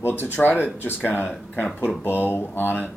Well, to try to just kind of kind of put a bow on it,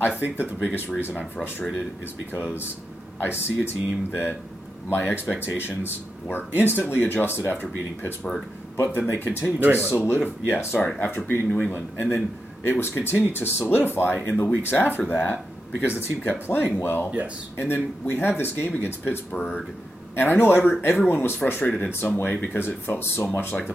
I think that the biggest reason I'm frustrated is because I see a team that my expectations were instantly adjusted after beating Pittsburgh, but then they continued New to solidify. Yeah, sorry, after beating New England, and then it was continued to solidify in the weeks after that because the team kept playing well. Yes. and then we have this game against Pittsburgh, and I know every, everyone was frustrated in some way because it felt so much like the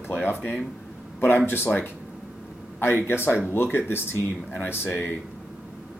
playoff game, but I'm just like, I guess I look at this team and I say,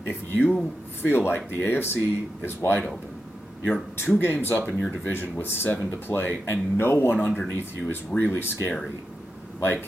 if you feel like the AFC is wide open, you're two games up in your division with seven to play, and no one underneath you is really scary. Like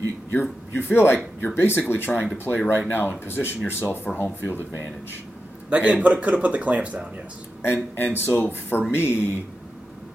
you, you're you feel like you're basically trying to play right now and position yourself for home field advantage. That game And- put could have put the clamps down. Yes, And and so for me,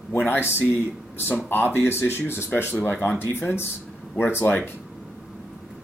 when I see some obvious issues, especially like on defense, where it's like,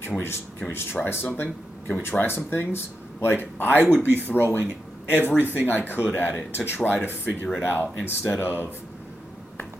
can we just can we just try something? Can we try some things? Like I would be throwing everything I could at it to try to figure it out instead of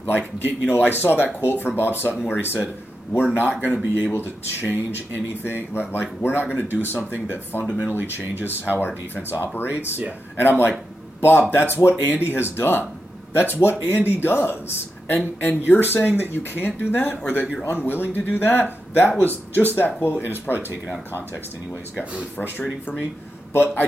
like get you know I saw that quote from Bob Sutton where he said we're not going to be able to change anything like, we're not going to do something that fundamentally changes how our defense operates. Yeah. and I'm like Bob that's what Andy has done. That's what Andy does. And and you're saying that you can't do that or that you're unwilling to do that? That was just that quote and it's probably taken out of context anyways got really frustrating for me. But I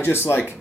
just like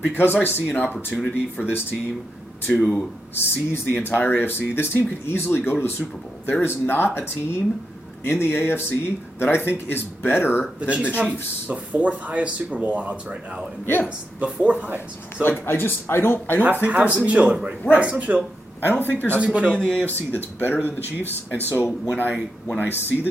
because I see an opportunity for this team to seize the entire AFC, this team could easily go to the Super Bowl. There is not a team in the AFC that I think is better the than Chiefs the Chiefs. the fourth highest Super Bowl odds right now in Yeah. Vegas. The fourth highest. So like I just I don't I don't have, think have there's some anyone- chill, everybody. Right. Have some chill. I don't think there's Have anybody in the AFC that's better than the Chiefs. And so when I when I see the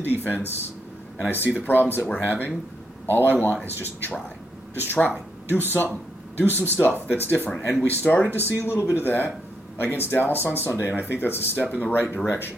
defense and I see the problems that we're having, all I want is just try. Just try. Do something. Do some stuff that's different. And we started to see a little bit of that against Dallas on Sunday, and I think that's a step in the right direction.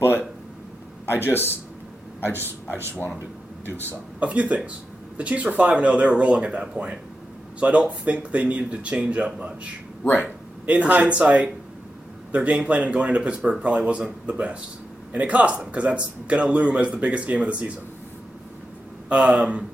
But I just I just I just want them to do something. A few things. The Chiefs were five and zero. They were rolling at that point, so I don't think they needed to change up much. Right. In For sure. hindsight, their game plan and going into Pittsburgh probably wasn't the best, and it cost them because that's going to loom as the biggest game of the season. Um,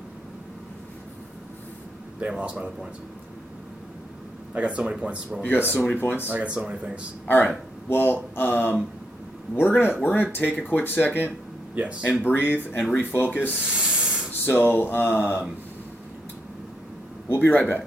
damn, I lost my other points. I got so many points. You got so many points? I got so many things. All right. Well, um, we're gonna we're gonna take a quick second Yes. and breathe and refocus. So um, we'll be right back.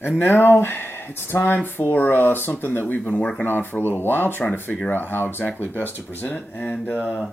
And now it's time for uh, something that we've been working on for a little while, trying to figure out how exactly best to present it, and uh,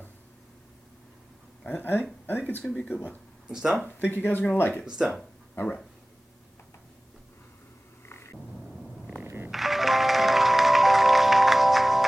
I, I think I think it's going to be a good one. It's down. I think you guys are going to like it. It's down. All right.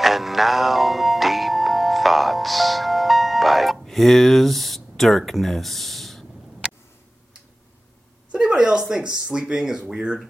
And now, Deep Thoughts by His Darkness. Does anybody else think sleeping is weird?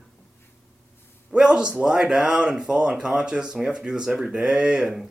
We all just lie down and fall unconscious, and we have to do this every day, and,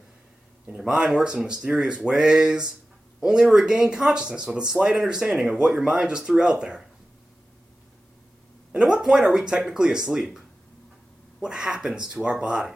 and your mind works in mysterious ways, only to regain consciousness with a slight understanding of what your mind just threw out there. And at what point are we technically asleep? What happens to our body?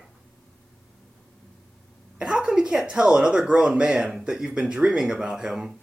And how come you can't tell another grown man that you've been dreaming about him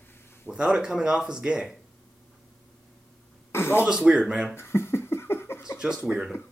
without it coming off as gay? It's all just weird, man. It's just weird.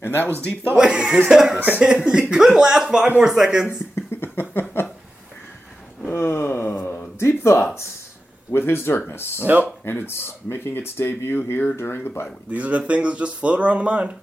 And that was deep thought. you couldn't last five more seconds. Uh, deep thoughts with his darkness. Yep. And it's making its debut here during the bye week. These are the things that just float around the mind.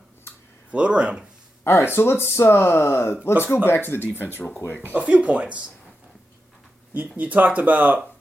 Float around. All right, so let's uh, let's go back to the defense real quick. A few points. You, you talked about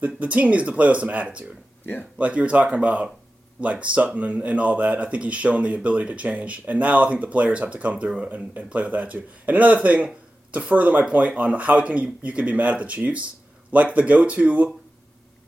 the, the team needs to play with some attitude. Yeah. Like you were talking about, like Sutton and, and all that. I think he's shown the ability to change, and now I think the players have to come through and, and play with attitude. And another thing to further my point on how can you you can be mad at the Chiefs, like the go to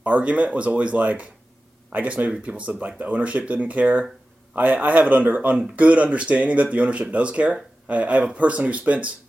argument was always like, I guess maybe people said like the ownership didn't care. I, I have it under un, good understanding that the ownership does care. I, I have a person who spent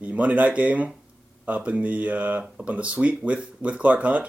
the Monday night game up in the uh, up in the suite with with Clark Hunt,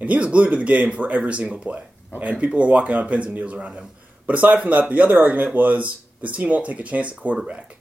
and he was glued to the game for every single play. Okay. And people were walking on pins and needles around him. But aside from that, the other argument was this team won't take a chance at quarterback.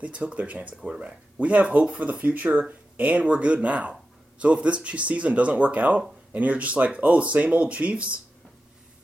They took their chance at quarterback. We have hope for the future, and we're good now. So if this season doesn't work out, and you're just like, oh, same old Chiefs,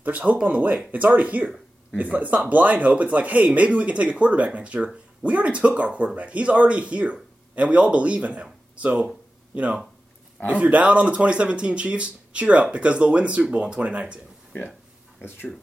there's hope on the way. It's already here. It's, mm-hmm. not, it's not blind hope. It's like, hey, maybe we can take a quarterback next year. We already took our quarterback. He's already here, and we all believe in him. So, you know, if you're down on the 2017 Chiefs, cheer up because they'll win the Super Bowl in 2019. Yeah, that's true.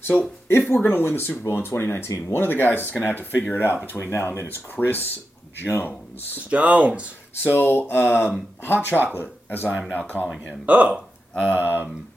So if we're going to win the Super Bowl in 2019, one of the guys that's going to have to figure it out between now and then is Chris Jones. Jones. So um, hot chocolate, as I am now calling him. Oh, Um,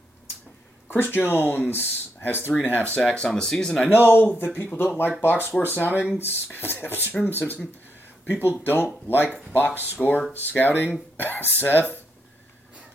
Chris Jones has three and a half sacks on the season. I know that people don't like box score sounding. People don't like box score scouting, Seth.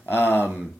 Um,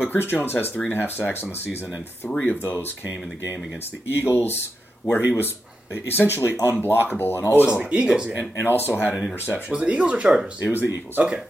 but Chris Jones has three and a half sacks on the season, and three of those came in the game against the Eagles, where he was essentially unblockable, and Oh, also the Eagles game. and, and also had an interception. was it Eagles or Chargers? It was the Eagles. Okay.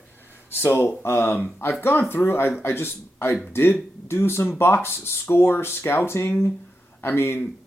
So um, I've gone through. I, I just I did do some box score scouting. I mean,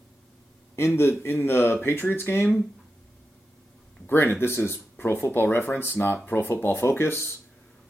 in the in the Patriots game. Granted, this is Pro Football Reference, not Pro Football Focus,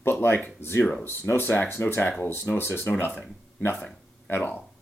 but like zeros, no sacks, no tackles, no assists, no nothing, nothing at all.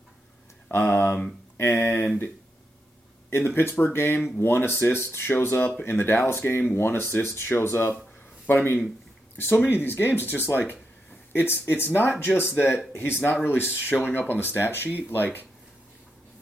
Um, and in the Pittsburgh game, one assist shows up. In the Dallas game, one assist shows up. But I mean, so many of these games, it's just like it's it's not just that he's not really showing up on the stat sheet. Like,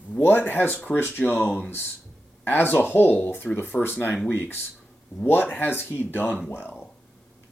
what has Chris Jones as a whole through the first nine weeks? What has he done well?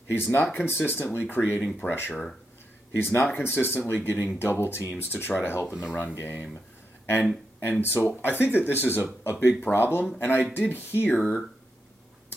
He's not consistently creating pressure. He's not consistently getting double teams to try to help in the run game. And and so I think that this is a, a big problem. And I did hear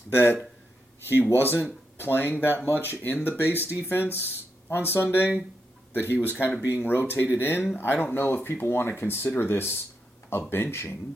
that he wasn't playing that much in the base defense on Sunday, that he was kind of being rotated in. I don't know if people want to consider this a benching.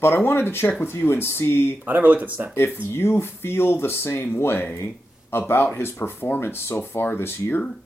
But I wanted to check with you and see I never looked at snaps. if you feel the same way about his performance so far this year,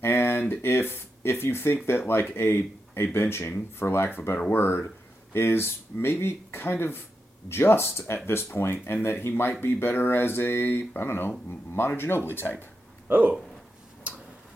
and if if you think that like a a benching, for lack of a better word, is maybe kind of just at this point, and that he might be better as a I don't know Manu Ginobili type. Oh.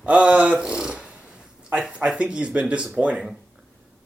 Uh, I I think he's been disappointing.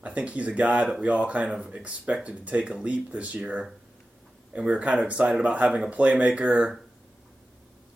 I think he's a guy that we all kind of expected to take a leap this year, and we were kind of excited about having a playmaker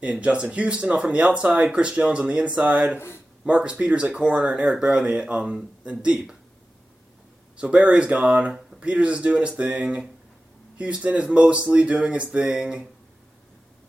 in Justin Houston from the outside, Chris Jones on the inside, Marcus Peters at corner, and Eric Berry in the um in deep. So Berry is gone. Peters is doing his thing. Houston is mostly doing his thing.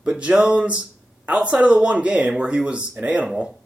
But Jones, outside of the one game where he was an animal,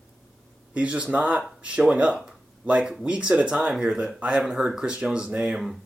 he's just not showing up. Like weeks at a time here that I haven't heard Chris Jones' name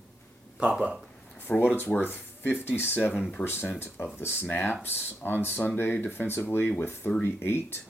pop up. For what it's worth, fifty-seven percent of the snaps on Sunday defensively with thirty-eight,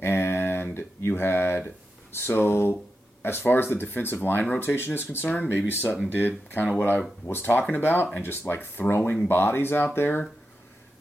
and you had so as far as the defensive line rotation is concerned, maybe Sutton did kind of what I was talking about and just like throwing bodies out there.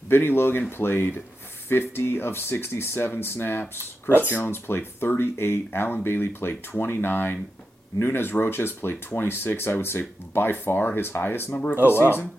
Bennie Logan played 50 of 67 snaps. Chris That's- Jones played 38. Allen Bailey played 29. Nunez Roches played 26. I would say by far his highest number of the Oh, wow. season.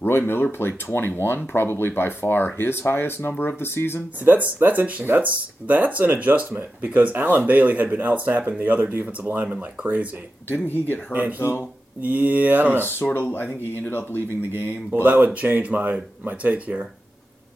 Roy Miller played 21, probably by far his highest number of the season. See, that's that's interesting. That's that's an adjustment because Allen Bailey had been outsnapping the other defensive linemen like crazy, Didn't he get hurt and he, though? yeah, I don't He know. Sort of. I think he ended up leaving the game. Well, but- that would change my my take here.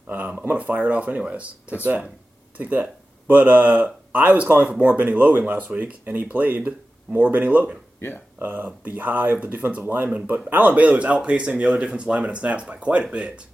Um, I'm gonna fire it off anyways. Take that. Take that. But uh, I was calling for more Bennie Logan last week, and he played more Bennie Logan. Yeah. uh, the high of the defensive lineman. But Allen Bailey was outpacing the other defensive lineman in snaps by quite a bit.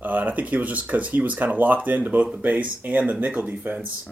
Uh, and I think he was just because he was kind of locked into both the base and the nickel defense.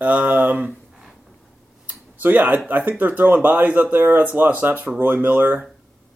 Um, so yeah, I, I think they're throwing bodies up there. That's a lot of snaps for Roy Miller,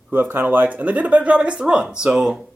who I've kind of liked, and they did a better job against the run. So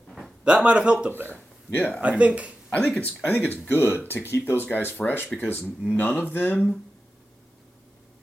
that might have helped up there. Yeah. I mean, think- I think it's I think it's good to keep those guys fresh because none of them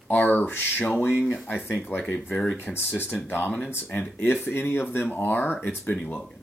are showing I think like a very consistent dominance and if any of them are, it's Bennie Logan.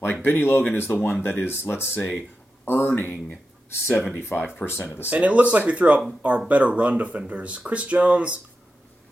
Like Bennie Logan is the one that is let's say earning 75% of the snaps. And it looks like we threw out our better run defenders. Chris Jones,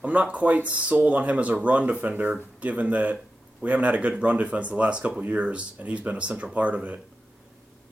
I'm not quite sold on him as a run defender, given that we haven't had a good run defense the last couple years, and he's been a central part of it.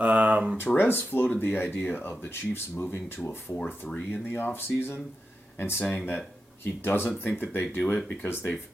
Um, Terez floated the idea of the Chiefs moving to a 4 3 in the offseason and saying that he doesn't think that they do it because they've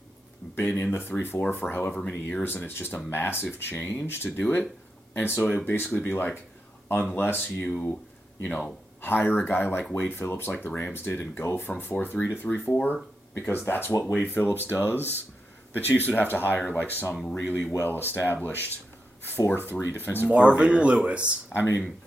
been in the 3 4 for however many years and it's just a massive change to do it. And so it would basically be like, unless you, you know, hire a guy like Wade Phillips like the Rams did and go from 4 3 to 3 4, because that's what Wade Phillips does, the Chiefs would have to hire like some really well established 4 3 defensive Marvin. Lewis. I mean,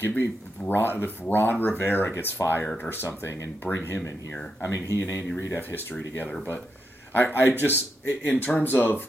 give me Ron, if Ron Rivera gets fired or something and bring him in here. I mean, he and Andy Reid have history together, but I, I just, in terms of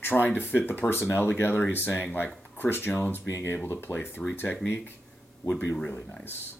trying to fit the personnel together, he's saying like Chris Jones being able to play three technique would be really nice.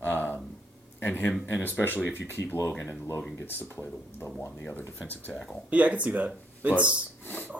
Um, and him, and especially if you keep Logan and Logan gets to play the, the one, the other defensive tackle. Yeah, I can see that. It's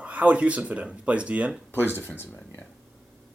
how would Houston fit in? He plays DN. Plays defensive end.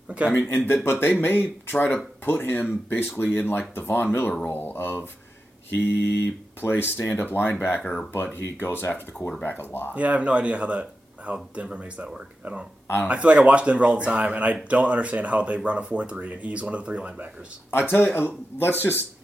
Okay. I mean, and th- but they may try to put him basically in like the Von Miller role of he plays stand up linebacker, but he goes after the quarterback a lot. yeah, I have no idea how that how Denver makes that work. I don't. I don't- I feel like I watch Denver all the time, and I don't understand how they run a four three, and he's one of the three linebackers. I tell you, uh, let's just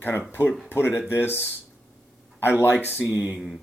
kind of put put it at this. I like seeing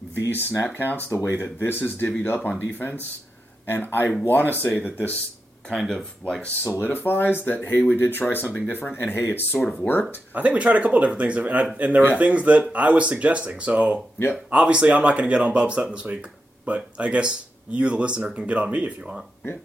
these snap counts the way that this is divvied up on defense, and I want to say that this kind of like solidifies that hey, we did try something different, and hey, it sort of worked. I think we tried a couple of different things, and, I, and there were Yeah. things that I was suggesting. So Yep. obviously, I'm not going to get on Bob Sutton this week, but I guess you, the listener, can get on me if you want. Yeah.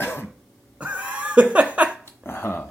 Uh-huh.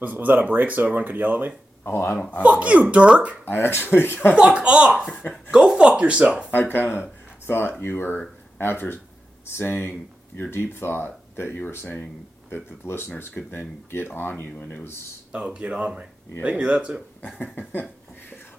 Was, was that a break so everyone could yell at me? Oh, I don't. I don't Fuck know. you, Dirk! I actually. Fuck off! Go fuck yourself. I kind of thought you were after saying your deep thought that you were saying that the listeners could then get on you, and it was. Oh, get on me. Yeah. They can do that too.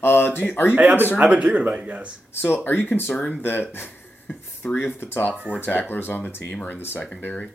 Uh, do you, are you Hey, I've been? I've been dreaming about you guys. so, are you concerned that three of the top four tacklers on the team are in the secondary?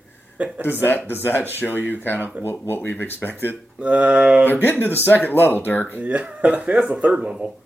Does that does that show you kind of what, what we've expected? They're Uh, getting to the second level, Dirk. yeah, I think that's the third level.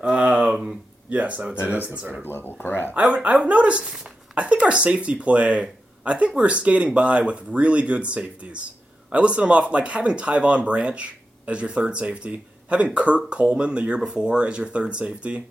Um, yes, I would say That that's is the third level. Crap. I would, I've noticed. I think our safety play. I think we're skating by with really good safeties. I listed them off like having Tyvon Branch as your third safety, having Kurt Coleman the year before as your third safety.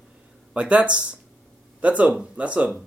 Like that's that's a that's a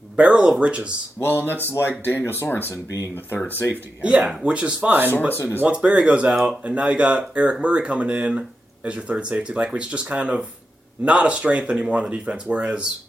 barrel of riches. Well, and that's like Daniel Sorensen being the third safety. I Yeah, mean, which is fine. But Sorensen is- once Berry goes out, and now you got Eric Murray coming in as your third safety, like it's just kind of not a strength anymore on the defense. Whereas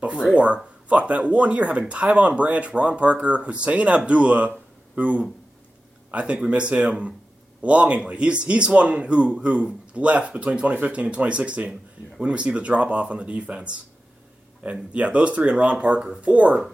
before, fuck that one year having Tyvon Branch, Ron Parker, Husain Abdullah, who I think we miss him longingly. He's he's one who who left between 2015 and 2016 Yeah. when we see the drop off on the defense. And yeah, those three and Ron Parker, four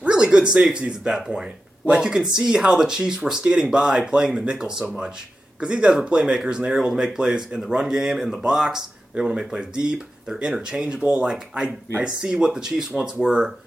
really good safeties at that point. Well- like you can see how the Chiefs were skating by playing the nickel so much because these guys were playmakers and they were able to make plays in the run game, in the box. They're able to make plays deep. They're interchangeable. Like I, Yeah. I see what the Chiefs once were,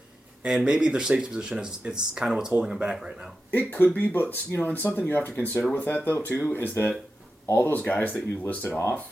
and maybe their safety position is is kind of what's holding them back right now. It could be, but you know, and something you have to consider with that though too is that all those guys that you listed off,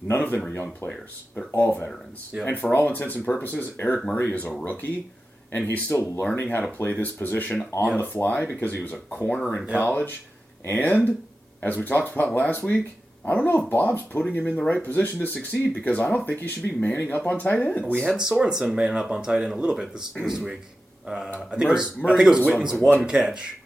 none of them are young players. They're all veterans, Yeah. and for all intents and purposes, Eric Murray is a rookie, and he's still learning how to play this position on Yeah. the fly because he was a corner in Yeah. college. And as we talked about last week, I don't know if Bob's putting him in the right position to succeed because I don't think he should be manning up on tight ends. We had Sorensen manning up on tight end a little bit this this week. Uh, I think Murray- it was Murray I think it was Witten's Witten. one catch.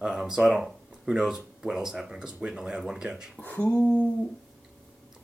Um, so I don't. Who knows what else happened because Witten only had one catch. who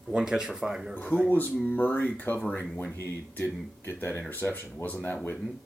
one catch for five yards. Who was Murray covering when he didn't get that interception? Wasn't that Witten?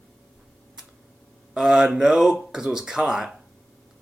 Uh, no, because it was caught.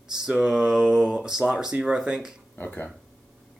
So a slot receiver, I think. Okay.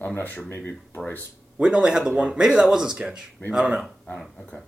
I'm not sure. Maybe Bryce. Witten only had the one. Maybe that was his sketch. Maybe I don't know. I don't. Okay.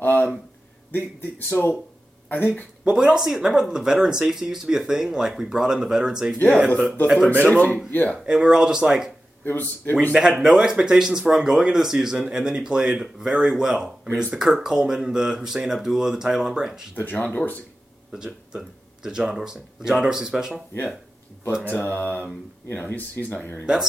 Um, the, the so I think But we don't see. Remember, the veteran safety used to be a thing. Like we brought in the veteran safety Yeah, at the- the, the at the minimum. safety, yeah. and we were all just like, it was. It we was, had no expectations for him going into the season, and then he played very well. I mean, it's the Kurt Coleman, the Husain Abdullah, the Tyvon Branch, the John Dorsey. the the, the John Dorsey, the John Dorsey special. Yeah, but Yeah. um, you know he's he's not here anymore. That's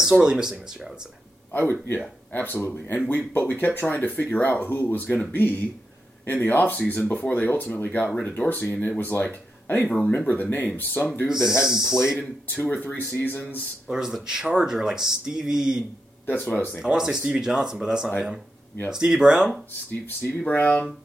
so- sorely missing this year, I would say. I would, yeah, absolutely. And we, but we kept trying to figure out who it was going to be in the offseason before they ultimately got rid of Dorsey. And it was like, I don't even remember the name. Some dude that hadn't played in two or three seasons. There was the Charger, like Stevie. That's what I was thinking. I want to say Stevie Johnson, but that's not I- him. Yeah. Stevie Brown. Steve, Stevie Brown,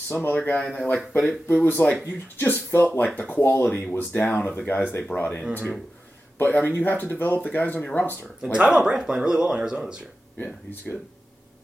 some other guy in there. Like, but it, it was like, you just felt like the quality was down of the guys they brought in, too. But, I mean, you have to develop the guys on your roster. And Like- Tyvon Branch playing really well in Arizona this year. Yeah, he's good.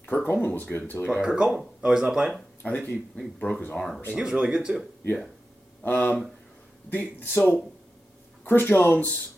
Kurt Coleman was good until he But got Kurt. Coleman. Oh, he's not playing. I think he, I think he broke his arm or something. He was really good too. Yeah. Um, the so Chris Jones.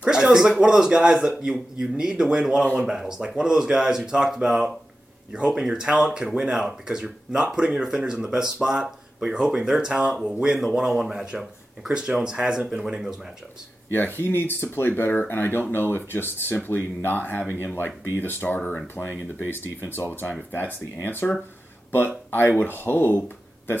Chris Jones is like one of those guys that you you need to win one on one battles. Like one of those guys you talked about. You're hoping your talent can win out because you're not putting your defenders in the best spot, but you're hoping their talent will win the one on one matchup. And Chris Jones hasn't been winning those matchups. Yeah, he needs to play better, and I don't know if just simply not having him like be the starter and playing in the base defense all the time if that's the answer. But I would hope that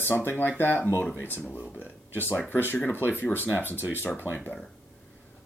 something like that motivates him a little bit. Just like Chris, you're going to play fewer snaps until you start playing better.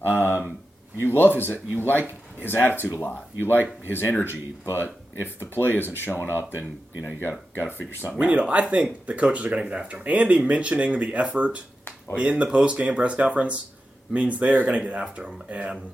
Um, you love his, you like his attitude a lot. You like his energy, but if the play isn't showing up, then you know you got to got to figure something. We out. need. To, I think the coaches are going to get after him. Andy mentioning the effort Oh, yeah. in the post game press conference means they're going to get after him, and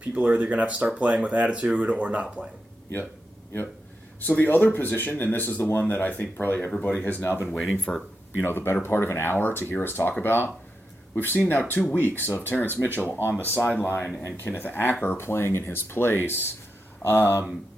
people are either going to have to start playing with attitude or not playing. Yep, yep. So the other position, and this is the one that I think probably everybody has now been waiting for, you know, the better part of an hour to hear us talk about. We've seen now two weeks of Terrance Mitchell on the sideline and Kenneth Acker playing in his place. Um,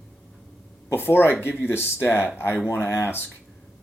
before I give you this stat, I want to ask: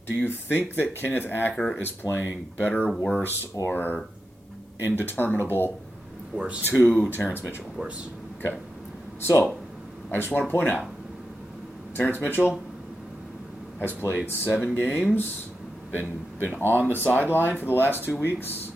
Do you think that Kenneth Acker is playing better, worse, or indeterminable Worse. to Terrance Mitchell? Worse. Okay. So, I just want to point out Terrance Mitchell has played seven games, been been on the sideline for the last two weeks,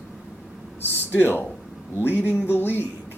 still leading the league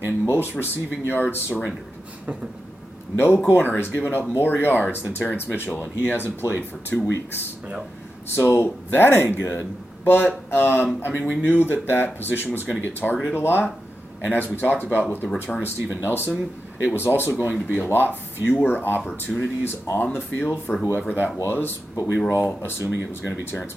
in most receiving yards surrendered. no corner has given up more yards than Terrance Mitchell, and he hasn't played for two weeks. Yep. So that ain't good. But um, I mean, we knew that that position was going to get targeted a lot, and as we talked about with the return of Steven Nelson, it was also going to be a lot fewer opportunities on the field for whoever that was. But we were all assuming it was going to be Terrance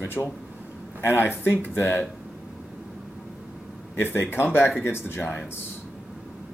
Mitchell, and I think that if they come back against the Giants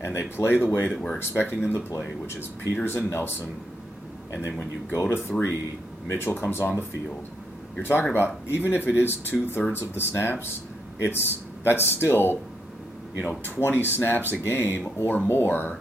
and they play the way that we're expecting them to play, which is Peters and Nelson, and then when you go to three, Mitchell comes on the field. You're talking about even if it is two thirds of the snaps, it's that's still you know 20 snaps a game or more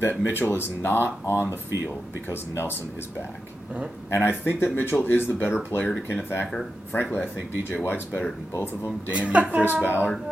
that Mitchell is not on the field because Nelson is back. Mm-hmm. And I think that Mitchell is the better player to Kenneth Acker. Frankly, I think DJ White's better than both of them. Damn you, Chris Ballard.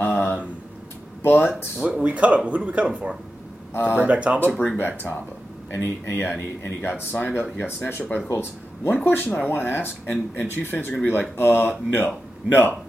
Um, but We, we cut him. Who did we cut him for? uh, bring back Tamba? To bring back Tamba, and he and yeah, and he and he got signed up. He got snatched up by the Colts. One question that I want to ask, and and Chiefs fans are going to be like, uh, no, no,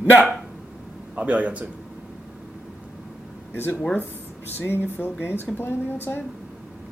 no. I'll be like that too. Is it worth seeing if Phillip Gaines can play on the outside?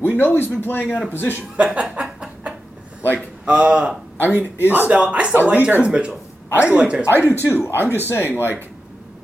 We know he's been playing out of position. like, Uh, I mean, is I'm down. I still like Terrance com- Mitchell. I I, still do, like Terrance I do too. I'm just saying, like,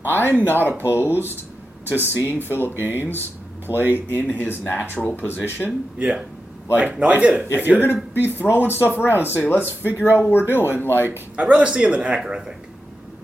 I'm not opposed to seeing Phillip Gaines play in his natural position. Yeah. Like, I- no, I get it. I If get you're going to be throwing stuff around and say, "Let's figure out what we're doing," like I'd rather see him than Acker. I think.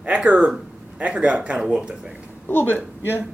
Acker. Acker got kind of whooped. I think. a little bit, yeah.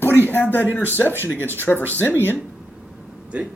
But he had that interception against Trevor Siemian. Did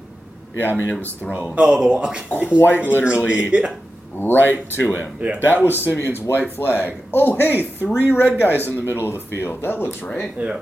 he? Yeah, I mean, it was thrown Oh, the. Okay. quite literally yeah. Right to him. Yeah. That was Siemian's white flag. Oh, hey, three red guys in the middle of the field. That looks right. Yeah.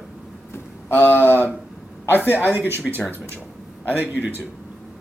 Um, I think I think it should be Terrance Mitchell. I think you do too.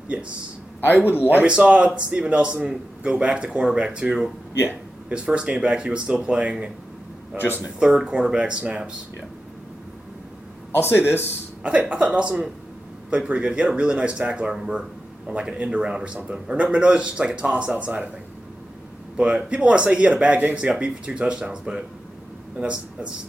Yes. I would like. And we saw Steven Nelson go back to cornerback too. yeah, His first game back, he was still playing uh, Just nickel. third cornerback snaps. yeah. I'll say this. I think I thought Nelson played pretty good. He had a really nice tackle. I remember on like an end around or something, or no, no, it was just like a toss outside. I think. But people want to say he had a bad game because he got beat for two touchdowns. But and that's that's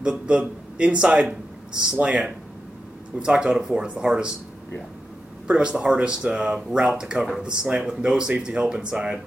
the the inside slant. We've talked about it before. It's the hardest, Yeah. pretty much the hardest uh, route to cover. The slant with no safety help inside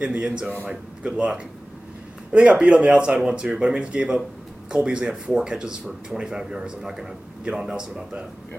in the end zone. Like good luck. And they got beat on the outside one too. But I mean, he gave up. Cole Beasley had four catches for 25 yards. I'm not going to get on Nelson about that. Yeah.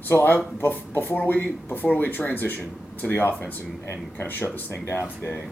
So I bef- before we before we transition to the offense and, and kind of shut this thing down today,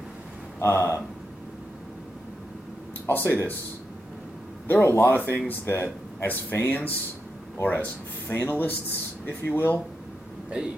um, I'll say this: there are a lot of things that, as fans or as fanalists, if you will, Hey,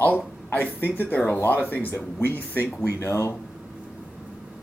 I'll, I think that there are a lot of things that we think we know,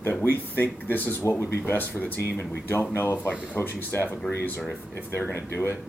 that we think this is what would be best for the team, and we don't know if like the coaching staff agrees or if, if they're going to do it.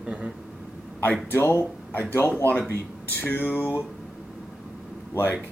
I don't I don't want to be too like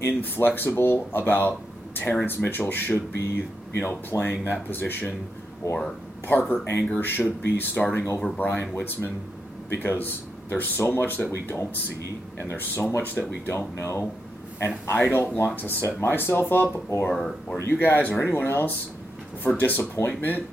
inflexible about Terrance Mitchell should be you know playing that position or Parker Ehinger should be starting over Bryan Witzmann because there's so much that we don't see and there's so much that we don't know and I don't want to set myself up or or you guys or anyone else for disappointment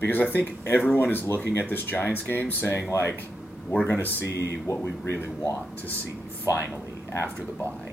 because I think everyone is looking at this Giants game saying like we're going to see what we really want to see finally after the bye.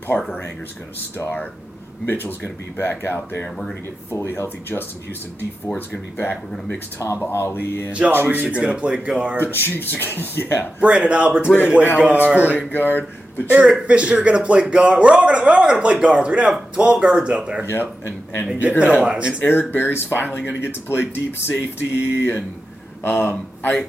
Parker Ehinger's is going to start. Mitchell's going to be back out there, and we're going to get fully healthy Justin Houston. Dee Ford's going to be back. We're going to mix Tamba Hali in. John The Chiefs are Reed's going to play guard. The Chiefs, are, going. yeah. Branden Albert's going to play Allen's guard. playing guard. The Eric Fisher going to play guard. We're all going to we're all going to play guards. We're going to have 12 guards out there. Yep, and and, And you're get gonna have, and Eric Berry's finally going to get to play deep safety, and um, I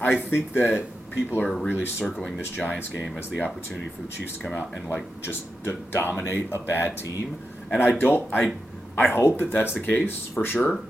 I think that people are really circling this Giants game as the opportunity for the Chiefs to come out and like just d- dominate a bad team, and I don't I I hope that that's the case for sure.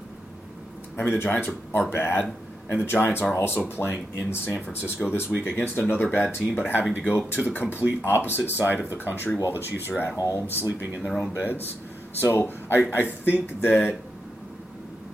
I mean, the Giants are, are bad, and the Giants are also playing in San Francisco this week against another bad team, but having to go to the complete opposite side of the country while the Chiefs are at home sleeping in their own beds. So I, I think that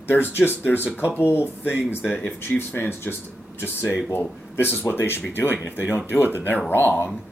there's just there's a couple things that if Chiefs fans just just say, well, this is what they should be doing, and if they don't do it, then they're wrong.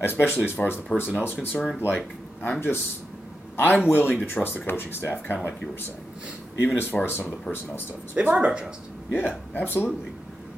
Especially as far as the personnel is concerned, like I'm just I'm willing to trust the coaching staff, kind of like you were saying, even as far as some of the personnel stuff. Is They've earned our trust. yeah, absolutely.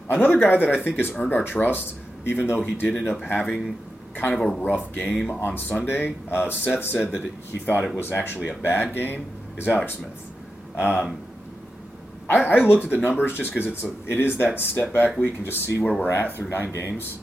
Another guy that I think has earned our trust, even though he did end up having kind of a rough game on Sunday. Uh, Seth said that he thought it was actually a bad game. Is Alex Smith? Um, I, I looked at the numbers just because it's a, it is that step back week and just see where we're at through nine games.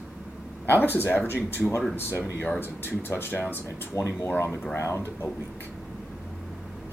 Alex is averaging 270 yards and two touchdowns and 20 more on the ground a week.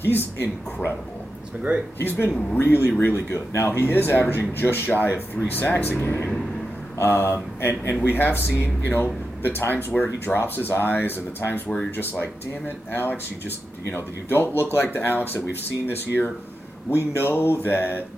He's incredible. He's been great. He's been really, really good. Now he is averaging just shy of three sacks a game, um, and and we have seen you know the times where he drops his eyes and the times where you're just like, damn it, Alex, you just you know you don't look like the Alex that we've seen this year. We know that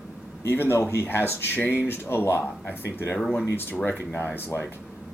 even though he has changed a lot, I think that everyone needs to recognize like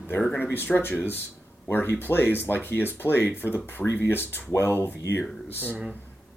there are going to be stretches where he plays like he has played for the previous 12 years.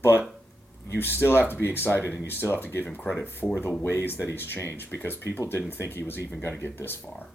But you still have to be excited and you still have to give him credit for the ways that he's changed because people didn't think he was even going to get this far.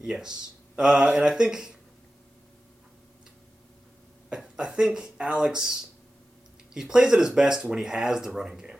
Yes, uh, and I think I, I think Alex he plays at his best when he has the running game.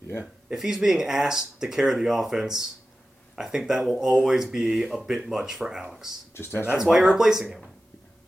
Yeah. If he's being asked to carry the offense, I think that will always be a bit much for Alex. Just ask that's Jim why you're Harbaugh. replacing him.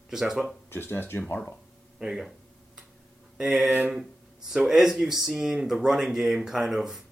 Just ask what? Just ask Jim Harbaugh. There you go. And so as you've seen the running game kind of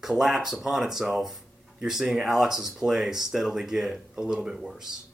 collapse upon itself, you're seeing Alex's play steadily get a little bit worse.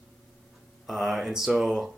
Uh, and so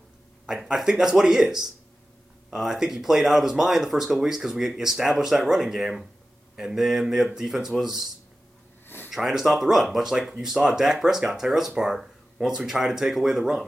I, I think that's what he is. Uh, I think he played out of his mind the first couple weeks because we established that running game, and then the defense was trying to stop the run, much like you saw Dak Prescott tear us apart once we tried to take away the run.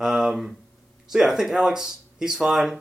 Um, so yeah, I think Alex, he's fine.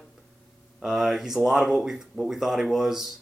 Uh, he's a lot of what we what we thought he was,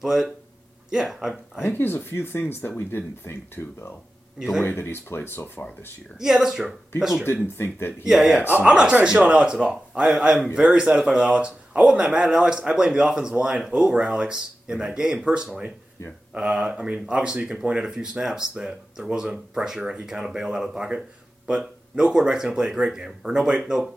but yeah, I, I think he's a few things that we didn't think too, though. the think? way that he's played so far this year. Yeah, that's true. People that's true. didn't think that he Yeah, yeah. I- I'm not trying to shit on. Alex at all. I, I am very satisfied with Alex. I wasn't that mad at Alex. I blame the offensive line over Alex in that game personally. Yeah. Uh, I mean, obviously, you can point at a few snaps that there wasn't pressure and he kind of bailed out of the pocket. But no quarterback's going to play a great game, or nobody, no,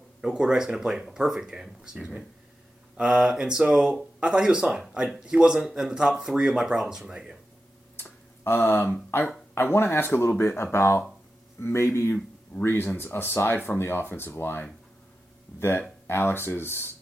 no quarterback's going to play a perfect game. Excuse me. Uh, and so I thought he was fine. I, he wasn't in the top three of my problems from that game. Um, I I want to ask a little bit about maybe reasons aside from the offensive line that Alex has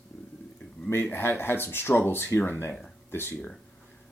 made, had had some struggles here and there this year.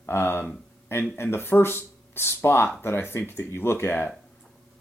Um, and and the first spot that I think that you look at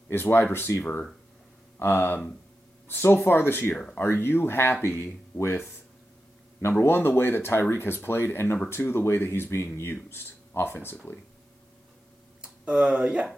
is wide receiver. Um, so far this year, are you happy with number one the way that Tyreek has played, and number two the way that he's being used offensively? Uh, yeah.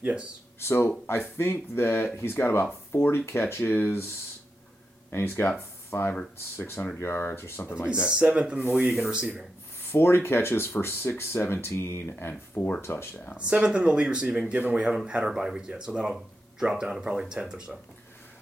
Yes. So I think that he's got about 40 catches, and he's got five or 600 yards or something like He's that. seventh in the league in receiving. 40 catches for 617 and four touchdowns. Seventh in the league receiving, given we haven't had our bye week yet, so that'll drop down to probably tenth or so.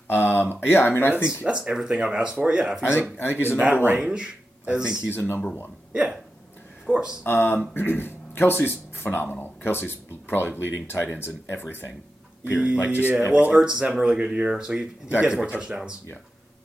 Um, yeah, I mean, I that's, think that's everything I've asked for. Yeah, if he's I think- a- I think he's in a that number one. range. I think he's a number one. yeah, of course. Um, Kelce's phenomenal. Kelce's probably leading tight ends in everything. Period. Like just yeah, well, everything. Ertz is having a really good year, so he, he gets more touchdowns. Yeah.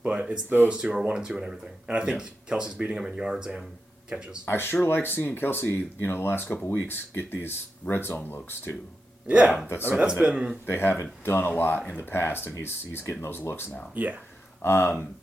But it's those two are one and two and everything, and I think Yeah. Kelce's beating him in yards and catches. I sure like seeing Kelce, you know, the last couple weeks get these red zone looks too. Yeah, Um, that's I mean, that's that been- they haven't done a lot in the past, and he's he's getting those looks now. Yeah. Um,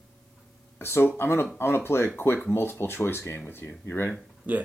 So I'm gonna I'm gonna play a quick multiple choice game with you. You ready? Yeah.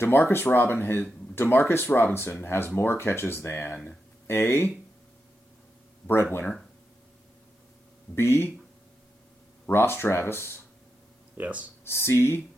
Demarcus Robin has, Demarcus Robinson has more catches than A. Breadwinner, B. Ross Travis, Yes. C.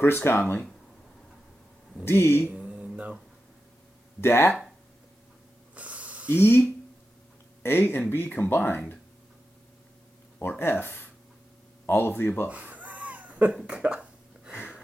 Chris Conley, D. No. Dat, E. A and B combined, or F. All of the above. God.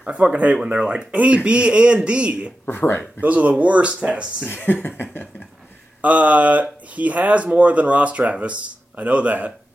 I fucking hate when they're like A, B, and D. Right. Those are the worst tests. uh, he has more than Ross Travis. I know that.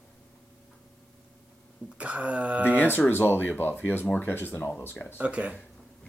The answer is all the above. He has more catches than all those guys. Okay.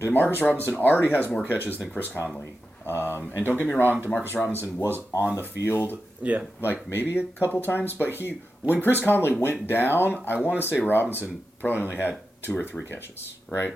Demarcus Robinson already has more catches than Chris Conley. Um, and don't get me wrong, Demarcus Robinson was on the field Yeah. like maybe a couple times, but he when Chris Conley went down, I want to say Robinson probably only had two or three catches, right?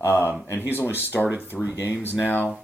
Um, and he's only started three games now.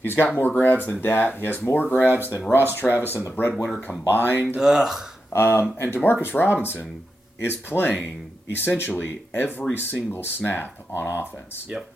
He's got more grabs than Dat. He has more grabs than Ross Travis and the breadwinner combined. Ugh. Um, and Demarcus Robinson is playing essentially every single snap on offense. Yep.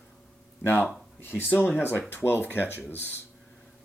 Now he still only has like twelve catches.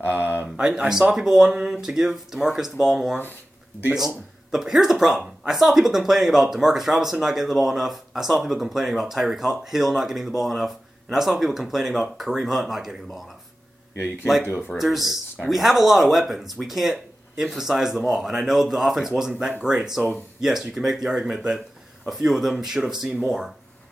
Um, I, I saw people wanting to give Demarcus the ball more. the o- the, here's the problem. I saw people complaining about Demarcus Robinson not getting the ball enough. I saw people complaining about Tyreek Hill not getting the ball enough, and I saw people complaining about Kareem Hunt not getting the ball enough. yeah, you can't like do it for there's we have a lot of weapons. We can't emphasize them all. And I know the offense wasn't that great, so yes, you can make the argument that a few of them should have seen more.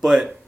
But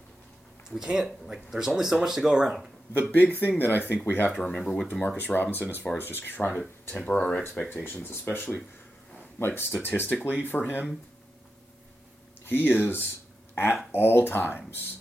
we can't like there's only so much to go around. The big thing that I think we have to remember with Demarcus Robinson, as far as just trying to temper our expectations, especially like statistically for him, he is at all times,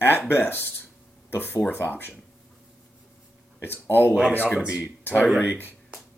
at best, the fourth option. It's always going to be Oh, yeah. Tyreek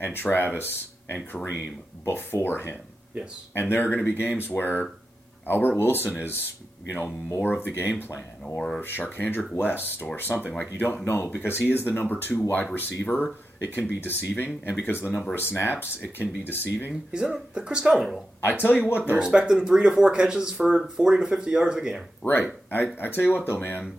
and Travis and Kareem before him. Yes. And there are going to be games where Albert Wilson is, you know, more of the game plan, or Charcandrick West, or something like you don't know because he is the number two wide receiver. It can be deceiving, and because of the number of snaps, it can be deceiving. He's in the Chris Conley role. I tell you what, though, They're expecting three to four catches for forty to fifty yards a game. right? I, I tell you what, though, man.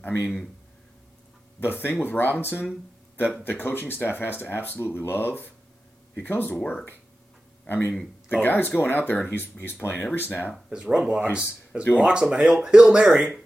I mean, the thing with Robinson that the coaching staff has to absolutely love, he goes to work. I mean, the Oh. guy's going out there and he's he's playing every snap. His run blocks, He's his doing- blocks on the Hail, Hill Mary,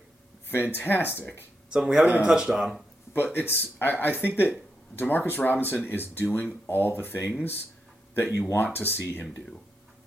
Fantastic. something we haven't even Uh, touched on. But it's I, I think that Demarcus Robinson is doing all the things that you want to see him do.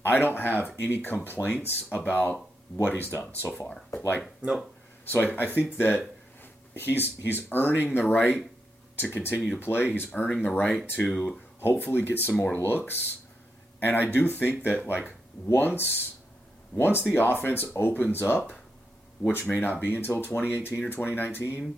I don't have any complaints about what he's done so far. Like Nope. so I, I think that he's he's earning the right to continue to play. He's earning the right to hopefully get some more looks. And I do think that like once once the offense opens up, which may not be until 2018 or 2019,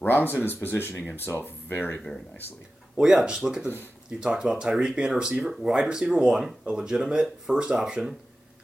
Robinson is positioning himself very, very nicely. Well, yeah, just look at the. You talked about Tyreek being a receiver, wide receiver one, a legitimate first option.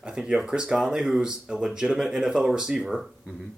I think you have Chris Conley, who's a legitimate NFL receiver, Mhm.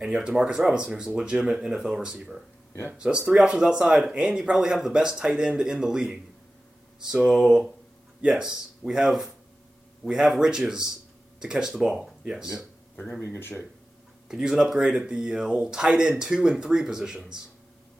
and you have Demarcus Robinson, who's a legitimate NFL receiver. Yeah. So that's three options outside, and you probably have the best tight end in the league. So, yes, we have we have riches to catch the ball. Yes, Yeah. They're going to be in good shape. could use an upgrade at the uh, old tight end two and three positions.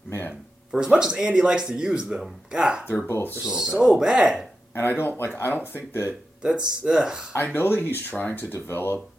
Man, For as much as Andy likes to use them, God, they're both they're so, bad. so bad. And I don't like I don't think that That's ugh. I know that he's trying to develop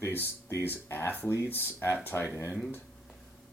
these these athletes at tight end,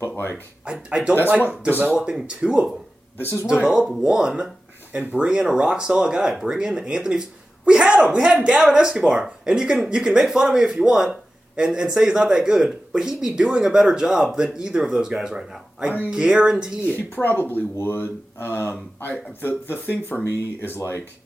but like I, I don't like what- this is- developing two of them. this is why Develop one and bring in a rock solid guy. Bring in Anthony. We had him. We had Gavin Escobar, and you can you can make fun of me if you want and, and say he's not that good, but he'd be doing a better job than either of those guys right now. I, I- guarantee He probably would. Um, I the the thing for me is like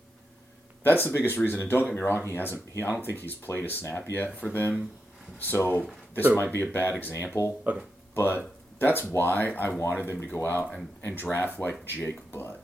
that's the biggest reason. And don't get me wrong, he hasn't. He I don't think he's played a snap yet for them. So this Who? might be a bad example. Okay. But that's why I wanted them to go out and, and draft like Jake Butt.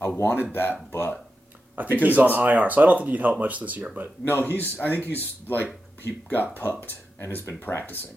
I wanted that Butt. I think he's on IR, so I don't think he'd help much this year. But No, he's. I think he's like he got pupped and has been practicing.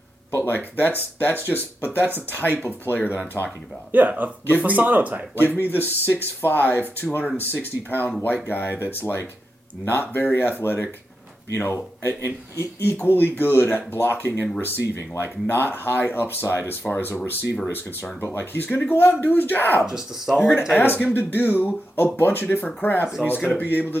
But like that's that's just. But that's the type of player that I'm talking about. yeah, a, the Give me- Fasano type. Like, Give me the 6'5", 260 pound white guy that's like not very athletic, you know, and, equally good at blocking and receiving. Like not high upside as far as a receiver is concerned, but like he's going to go out and do his job. Just a solid You're going to ask him to do a bunch of different crap, and he's going to be able to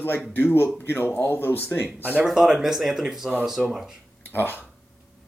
like do you know all those things. I never thought I'd miss Anthony Fasano so much. Ugh,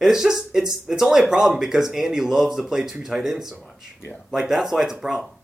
And it's just it's it's only a problem because Andy loves to play two tight ends so much. Yeah. Like that's why it's a problem.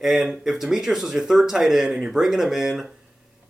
And if Demetrius was your third tight end and you're bringing him in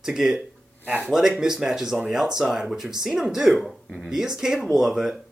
to get athletic mismatches on the outside, which we've seen him do, he is capable of it.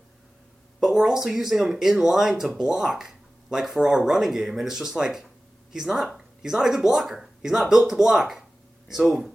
But we're also using him in line to block, like for our running game, and it's just like he's not he's not a good blocker. He's not built to block. So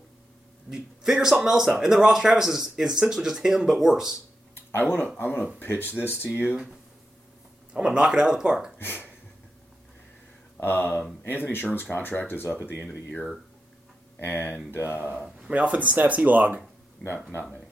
you figure something else out. And then Ross Travis is, is essentially just him but worse. I want to. I want to pitch this to you. I'm gonna knock it out of the park. Um, Anthony Sherman's contract is up at the end of the year, and uh, I mean, offensive snaps he log not not many.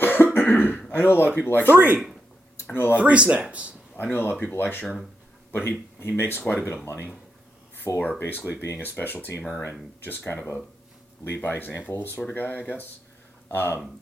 I know a lot of people like three, Sherman. I know a lot three of people, snaps. I know a lot of people like Sherman, but he he makes quite a bit of money for basically being a special teamer and just kind of a lead by example sort of guy, I guess. Um,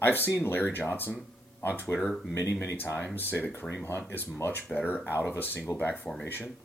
I've seen Larry Johnson on Twitter many many times say that Kareem Hunt is much better out of a single back formation.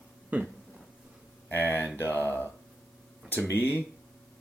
And uh, to me,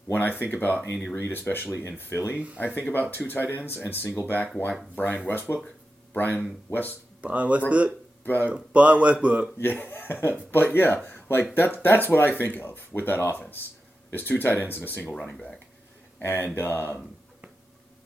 when I think about Andy Reid, especially in Philly, I think about two tight ends and single back Brian Westbrook. Brian West. Brian Westbrook. Uh, Brian Westbrook. yeah, but yeah, like that. That's what I think of with that offense: is two tight ends and a single running back. And um,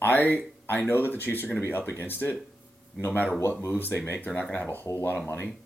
I I know that the Chiefs are going to be up against it. No matter what moves they make, they're not going to have a whole lot of money.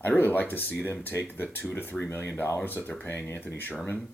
I'd really like to see them take the two to three million dollars that they're paying Anthony Sherman,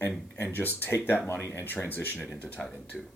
and and just take that money and transition it into tight end two.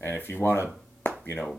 And if you want to, you know,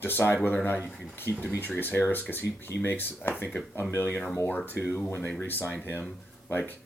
decide whether or not you can keep Demetrius Harris because he he makes I think a, a million or more too when they re-signed him. Like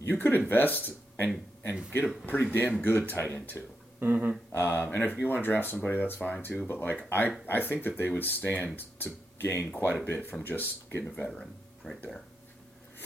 you could invest and and get a pretty damn good tight end too. Mm-hmm. Um, and if you want to draft somebody, that's fine too. But like I I think that they would stand to gain quite a bit from just getting a veteran right there.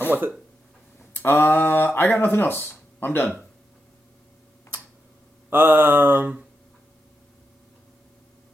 I'm with it. Uh, I got nothing else. I'm done. Um.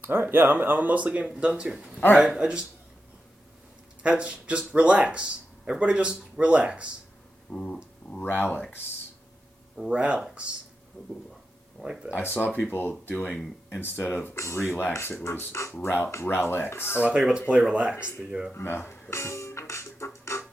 All right. Yeah, I'm, I'm mostly game done too. All right. I, I just had just relax. Everybody, just relax. Ralex. Relax. Ooh, I like that. I saw people doing instead of relax, it was Ra- Ralex. oh, I thought you were about to play relax. The uh, No.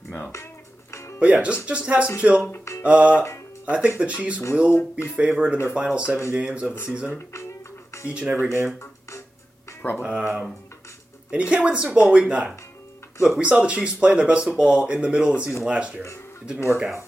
No. But yeah, just just have some chill. Uh, I think the Chiefs will be favored in their final seven games of the season, each and every game. Probably. Um, and you can't win the Super Bowl in Week Nine. look, we saw the Chiefs playing their best football in the middle of the season last year. It didn't work out.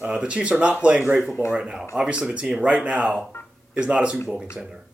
Uh, the Chiefs are not playing great football right now. Obviously, the team right now is not a Super Bowl contender.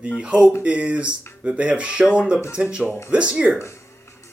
The hope is that they have shown the potential this year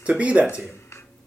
to be that team.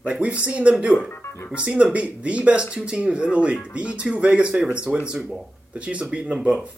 Like we've seen them do it. Yep. We've seen them beat the best two teams in the league, the two Vegas favorites to win the Super Bowl. The Chiefs have beaten them both.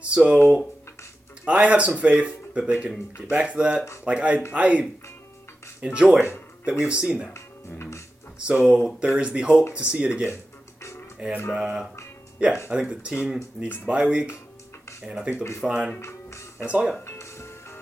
So I have some faith that they can get back to that. Like I, I enjoy that we've seen that. So there is the hope to see it again. And uh, yeah, I think the team needs the bye week, and I think they'll be fine. And that's all I got.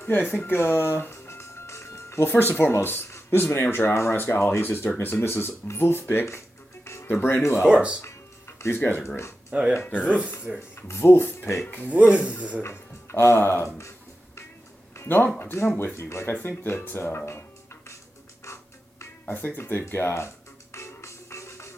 Yeah, I think. Uh, well, first and foremost, this has been Amateur Hour. I'm Ryan Scott Hall. He's his Dirkness, and this is Wolfpick. Their brand new album. Of course. These guys are great. Oh yeah. They're- Wolfpick. Um, no, I'm, dude, I'm with you. Like, I think that uh, I think that they've got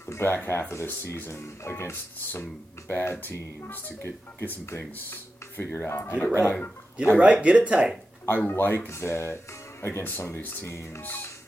the back half of this season against some bad teams to get get some things figured out. Get it right. I- Get it I- right. Get it tight. I like that against some of these teams,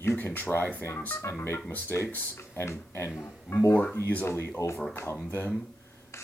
you can try things and make mistakes and and more easily overcome them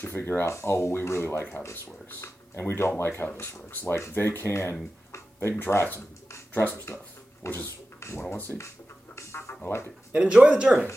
to figure out, oh, we really like how this works, and we don't like how this works. Like they can, they can try some try some stuff, which is what I want to see. I like it. and enjoy the journey.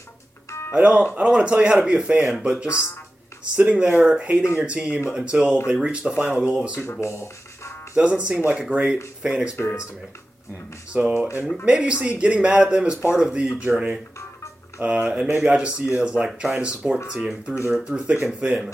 I don't I don't want to tell you how to be a fan, but just sitting there hating your team until they reach the final goal of a Super Bowl doesn't seem like a great fan experience to me. So, and maybe you see getting mad at them as part of the journey, uh, and maybe I just see it as like trying to support the team through their through thick and thin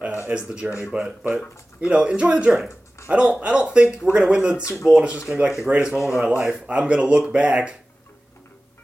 uh, as the journey. But but you know, enjoy the journey. I don't I don't think we're gonna win the Super Bowl and it's just gonna be like the greatest moment of my life. I'm gonna look back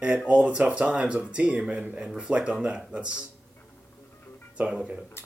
at all the tough times of the team and, and reflect on that. That's that's how I look at it.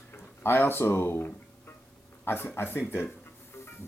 I also, I th- I think that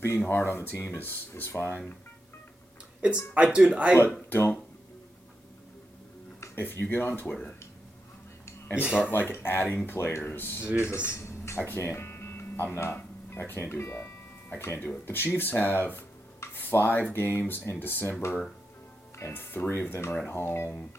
being hard on the team is is fine. It's I dude I but don't if you get on Twitter and start like adding players, Jesus. I can't. I'm not. I can't do that. I can't do it. The Chiefs have five games in December, and three of them are at home.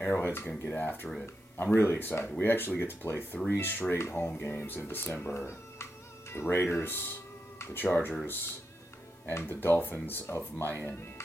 Arrowhead's going to get after it. I'm really excited. We actually get to play three straight home games in December: the Raiders, the Chargers, and the Dolphins of Miami.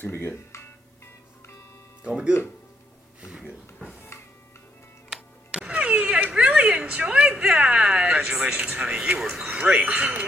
It's gonna be good. Gonna be good. It's gonna be good. Hey, I really enjoyed that. Congratulations, honey. You were great.